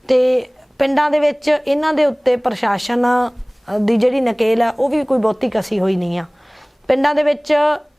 ਤੇ ਪਿੰਡਾਂ ਦੇ ਵਿੱਚ ਇਹਨਾਂ ਦੇ ਉੱਤੇ ਪ੍ਰਸ਼ਾਸਨ ਦੀ ਜਿਹੜੀ ਨਕੇਲ ਆ, ਉਹ ਵੀ ਕੋਈ ਬਹੁਤੀ ਕਸੀ ਹੋਈ ਨਹੀਂ ਆ। ਪਿੰਡਾਂ ਦੇ ਵਿੱਚ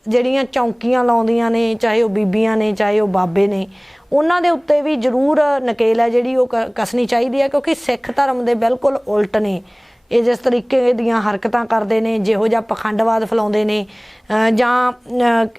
ਜਿਹੜੀਆਂ ਚੌਂਕੀਆਂ ਲਾਉਂਦੀਆਂ ਨੇ, ਚਾਹੇ ਉਹ ਬੀਬੀਆਂ ਨੇ, ਚਾਹੇ ਉਹ ਬਾਬੇ ਨੇ, ਉਹਨਾਂ ਦੇ ਉੱਤੇ ਵੀ ਜ਼ਰੂਰ ਨਕੇਲ ਹੈ ਜਿਹੜੀ ਉਹ ਕ- ਕੱਸਣੀ ਚਾਹੀਦੀ ਹੈ ਕਿਉਂਕਿ ਸਿੱਖ ਧਰਮ ਦੇ ਬਿਲਕੁਲ ਉਲਟ ਨੇ। ਇਹ ਜਿਸ ਤਰੀਕੇ ਦੀਆਂ ਹਰਕਤਾਂ ਕਰਦੇ ਨੇ, ਜਿਹੋ ਜਿਹਾ ਪਖੰਡਵਾਦ ਫੈਲਾਉਂਦੇ ਨੇ ਜਾਂ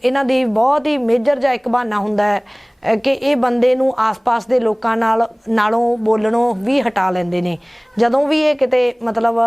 ਇਹਨਾਂ ਦੀ ਬਹੁਤ ਹੀ ਮੇਜਰ ਜਾਂ ਇੱਕ ਬਹਾਨਾ ਹੁੰਦਾ ਹੈ ਕਿ ਇਹ ਬੰਦੇ ਨੂੰ ਆਸ-ਪਾਸ ਦੇ ਲੋਕਾਂ ਨਾਲ, ਨਾਲੋਂ ਬੋਲਣੋਂ ਵੀ ਹਟਾ ਲੈਂਦੇ ਨੇ। ਜਦੋਂ ਵੀ ਇਹ ਕਿਤੇ ਮਤਲਬ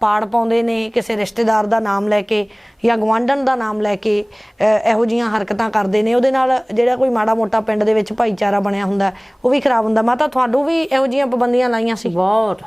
ਪਾੜ ਪਾਉਂਦੇ ਨੇ, ਕਿਸੇ ਰਿਸ਼ਤੇਦਾਰ ਦਾ ਨਾਮ ਲੈ ਕੇ ਜਾਂ ਗਵਾਂਢਣ ਦਾ ਨਾਮ ਲੈ ਕੇ ਇਹੋ ਜੀਆਂ ਹਰਕਤਾਂ ਕਰਦੇ ਨੇ, ਉਹਦੇ ਨਾਲ ਜਿਹੜਾ ਕੋਈ ਮਾੜਾ ਮੋਟਾ ਪਿੰਡ ਦੇ ਵਿੱਚ ਭਾਈਚਾਰਾ ਬਣਿਆ ਹੁੰਦਾ, ਉਹ ਵੀ ਖਰਾਬ ਹੁੰਦਾ। ਮਾਤਾ, ਤੁਹਾਨੂੰ ਵੀ ਇਹੋ ਜੀਆਂ ਪਾਬੰਦੀਆਂ ਲਾਈਆਂ ਸੀ? ਬਹੁਤ।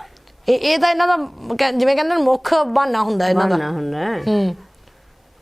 ਇਹ ਇਹ ਤਾਂ ਇਹਨਾਂ ਦਾ ਕਹਿ- ਜਿਵੇਂ ਕਹਿੰਦੇ ਨੇ ਮੁੱਖ ਬਹਾਨਾ ਹੁੰਦਾ ਇਹਨਾਂ ਦਾ। ਬਹਾਨਾ ਹੁੰਦਾ ਹੈ। ਹੂੰ।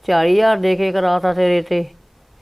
40000 ਦੇ ਕੇ ਕਰਾਤਾ ਤੇਰੇ ਤੇ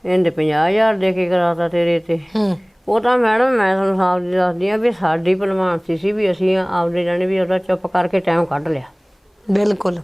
ਇਹਨੇ 50000 ਦੇ ਕੇ ਕਰਾਤਾ ਤੇਰੇ ਤੇ। ਹੂੰ। ਉਹ ਤਾਂ ਮੈਡਮ ਮੈਂ ਤੁਹਾਨੂੰ ਸਾਫ਼ ਜੀ ਦੱਸਦੀ ਆ ਵੀ ਸਾਡੀ ਭਲਮਾਨਸੀ ਸੀ ਵੀ ਅਸੀਂ ਆਪਦੇ ਜਾਣੇ ਵੀ ਉਹਦਾ ਚੁੱਪ ਕਰਕੇ ਟਾਈਮ ਕੱਢ ਲਿਆ। ਬਿਲਕੁਲ।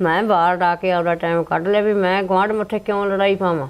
ਮੈਂ ਬਾਹਰ ਡਾ ਕੇ ਆਪਦਾ ਟਾਈਮ ਕੱਢ ਲਿਆ ਵੀ ਮੈਂ ਗਵਾਂਢ ਮੱਥੇ ਕਿਉਂ ਲੜਾਈ ਪਾਵਾਂ?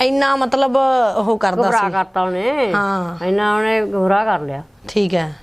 ਇੰਨਾ ਮਤਲਬ ਉਹ ਕਰਦਾ ਘਬਰਾ ਸੀ। ਕਰਤਾ ਉਹਨੇ। ਹਾਂ। ਇੰਨਾ ਉਹਨੇ ਗੁਰਾ ਕਰ ਲਿਆ। ਠੀਕ ਹੈ।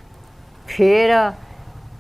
ਫੇਰ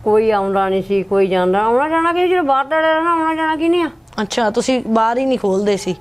ਕੋਈ ਆਉਂਦਾ ਨਹੀਂ ਸੀ ਕੋਈ ਜਾਂਦਾ। ਆਉਣਾ ਜਾਣਾ ਕਿ ਜਿਹੜਾ ਬਾਹਰ ਦਾ ਰਹਿਣਾ ਆਉਣਾ ਜਾਣਾ ਕੀ ਨਹੀਂ ਆ? ਅੱਛਾ ਤੁਸੀਂ ਬਾਹਰ ਹੀ ਨਹੀਂ ਖੋਲਦੇ ਸੀ?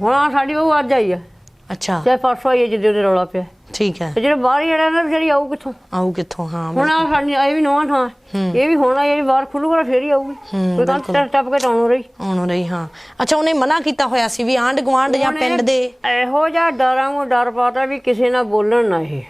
ਹੁਣ ਆਹ ਸਾਡੀ ਉਹ ਅੱਜ ਆਈ ਆ। ਅੱਛਾ। ਚਾਹੇ ਪਰਸੋਂ ਆਈ ਆ ਉਹਦੇ ਰੌਲਾ ਪਿਆ। ਠੀਕ ਹੈ। ਤੇ ਜਿਹੜੇ ਬਾਹਰ ਹੀ ਰਹਿਣਾ ਵਿਚਾਰੀ ਆਊ ਕਿੱਥੋਂ? ਆਉ ਕਿੱਥੋਂ? ਹਾਂ ਹੁਣ ਆ ਸਾਡੀ ਇਹ ਵੀ ਨਵਾਂ ਥਾਂ। ਹੈ। ਇਹ ਵੀ ਹੁਣ ਆਈ ਬਾਹਰ ਖੁੱਲੂਗਾ ਫੇਰ ਹੀ ਆਊਗੀ। ਹੂੰ, ਕੋਈ ਕੰਮ ਟੱਪ ਟੱਪ ਕੇ ਟਾਉਣ ਰਹੀ। ਆਉਣ ਰਹੀ ਹਾਂ। ਅੱਛਾ ਉਹਨੇ ਮਨਾ ਕੀਤਾ ਹੋਇਆ ਸੀ ਵੀ ਆਂਢ ਗੁਆਂਢ ਜਾਂ ਪਿੰਡ ਦੇ? ਇਹੋ ਜਿਹਾ ਡਰਾਂ ਨੂੰ ਡਰ ਪਾਤਾ ਵੀ ਕਿਸੇ ਨਾਲ ਬੋਲਣ ਨਾ ਇਹ।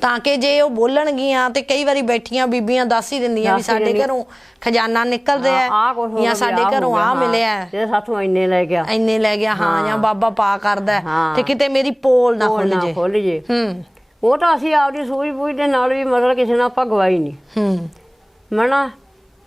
ਤਾਂ ਕਿ ਜੇ ਉਹ ਬੋਲਣਗੀਆਂ ਤੇ ਕਈ ਵਾਰੀ ਬੈਠੀਆਂ ਬੀਬੀਆਂ ਦੱਸ ਹੀ ਦਿੰਦੀਆਂ ਵੀ ਸਾਡੇ। ਘਰੋਂ ਖਜ਼ਾਨਾ ਨਿਕਲ ਰਿਹਾ ਹੋ ਜਾਂ ਸਾਡੇ ਘਰੋਂ ਆ ਮਿਲਿਆ ਤੇ ਸਾਥੋਂ ਇੰਨੇ ਲੈ ਗਿਆ। ਇੰਨੇ ਲੈ ਗਿਆ ਹਾਂ ਜਾਂ ਬਾਬਾ ਪਾ ਕਰਦਾ। ਤੇ ਕਿਤੇ ਮੇਰੀ ਪੋਲ ਨਾ ਖੁੱਲ ਜੇ। ਖੋਲ ਜੇ। ਹੂੰ। ਉਹ ਤਾਂ ਅਸੀਂ ਆਪਦੀ ਸੂਝ ਬੂਝ ਦੇ ਨਾਲ ਵੀ ਮਤਲਬ ਕਿਸੇ ਨਾਲ ਆਪਾਂ ਗਵਾਈ ਨਹੀਂ ਹੂੰ ਮਨਾ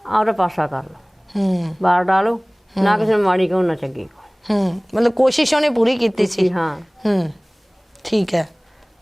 ਆਪਦਾ ਪਾਸਾ ਕਰ ਲਓ ਹੂੰ। ਬਾਹਰ ਡਾਲੋ ਨਾ ਕਿਸੇ ਨੂੰ ਮਾੜੀ ਕਹੋ ਨਾ ਚੰਗੀ ਹੂੰ। ਮਤਲਬ ਕੋਸ਼ਿਸ਼ ਉਹਨੇ ਪੂਰੀ ਕੀਤੀ ਸੀ। ਹਾਂ। ਹੂੰ। ਠੀਕ ਹੈ।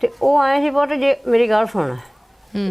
ਤੇ ਉਹ ਆਏ ਸੀ ਪੁੱਤ ਜੇ ਮੇਰੀ ਗੱਲ ਸੁਣ।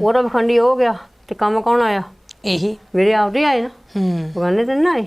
ਉਹ ਤਾਂ ਬਖੰਡੀ ਹੋ ਗਿਆ ਤੇ ਕੰਮ ਕੌਣ ਆਇਆ? ਇਹੀ। ਮੇਰੇ ਆਪਦੇ ਆਏ ਨਾ। ਹੂੰ। ਬਗਾਨੇ ਤੇ ਨਾ ਆਏ।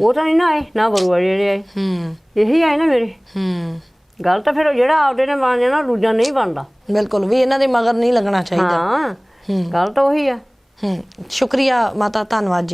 ਉਹ ਤਾਂ ਨਹੀਂ ਨਾ ਆਏ ਨਾ ਬਰੂਆ ਜਿਹੜੇ ਆਏ। ਹੂੰ। ਇਹੀ ਆਏ ਨਾ ਮੇਰੇ। ਹੂੰ। ਗੱਲ ਤਾਂ ਫਿਰ ਉਹ ਜਿਹੜਾ ਆਪਦੇ ਨੇ ਬਣ ਜਾਣਾ ਦੂਜਾ ਨਹੀਂ ਬਣਦਾ। ਬਿਲਕੁਲ ਵੀ ਇਹਨਾਂ ਦੇ ਮਗਰ ਨਹੀਂ ਲੱਗਣਾ ਚਾਹੀਦਾ। ਹਾਂ। ਗੱਲ ਤਾਂ ਉਹੀ ਆ। ਹੂੰ। ਸ਼ੁਕਰੀਆ ਮਾਤਾ ਧੰਨਵਾਦ ਜੀ।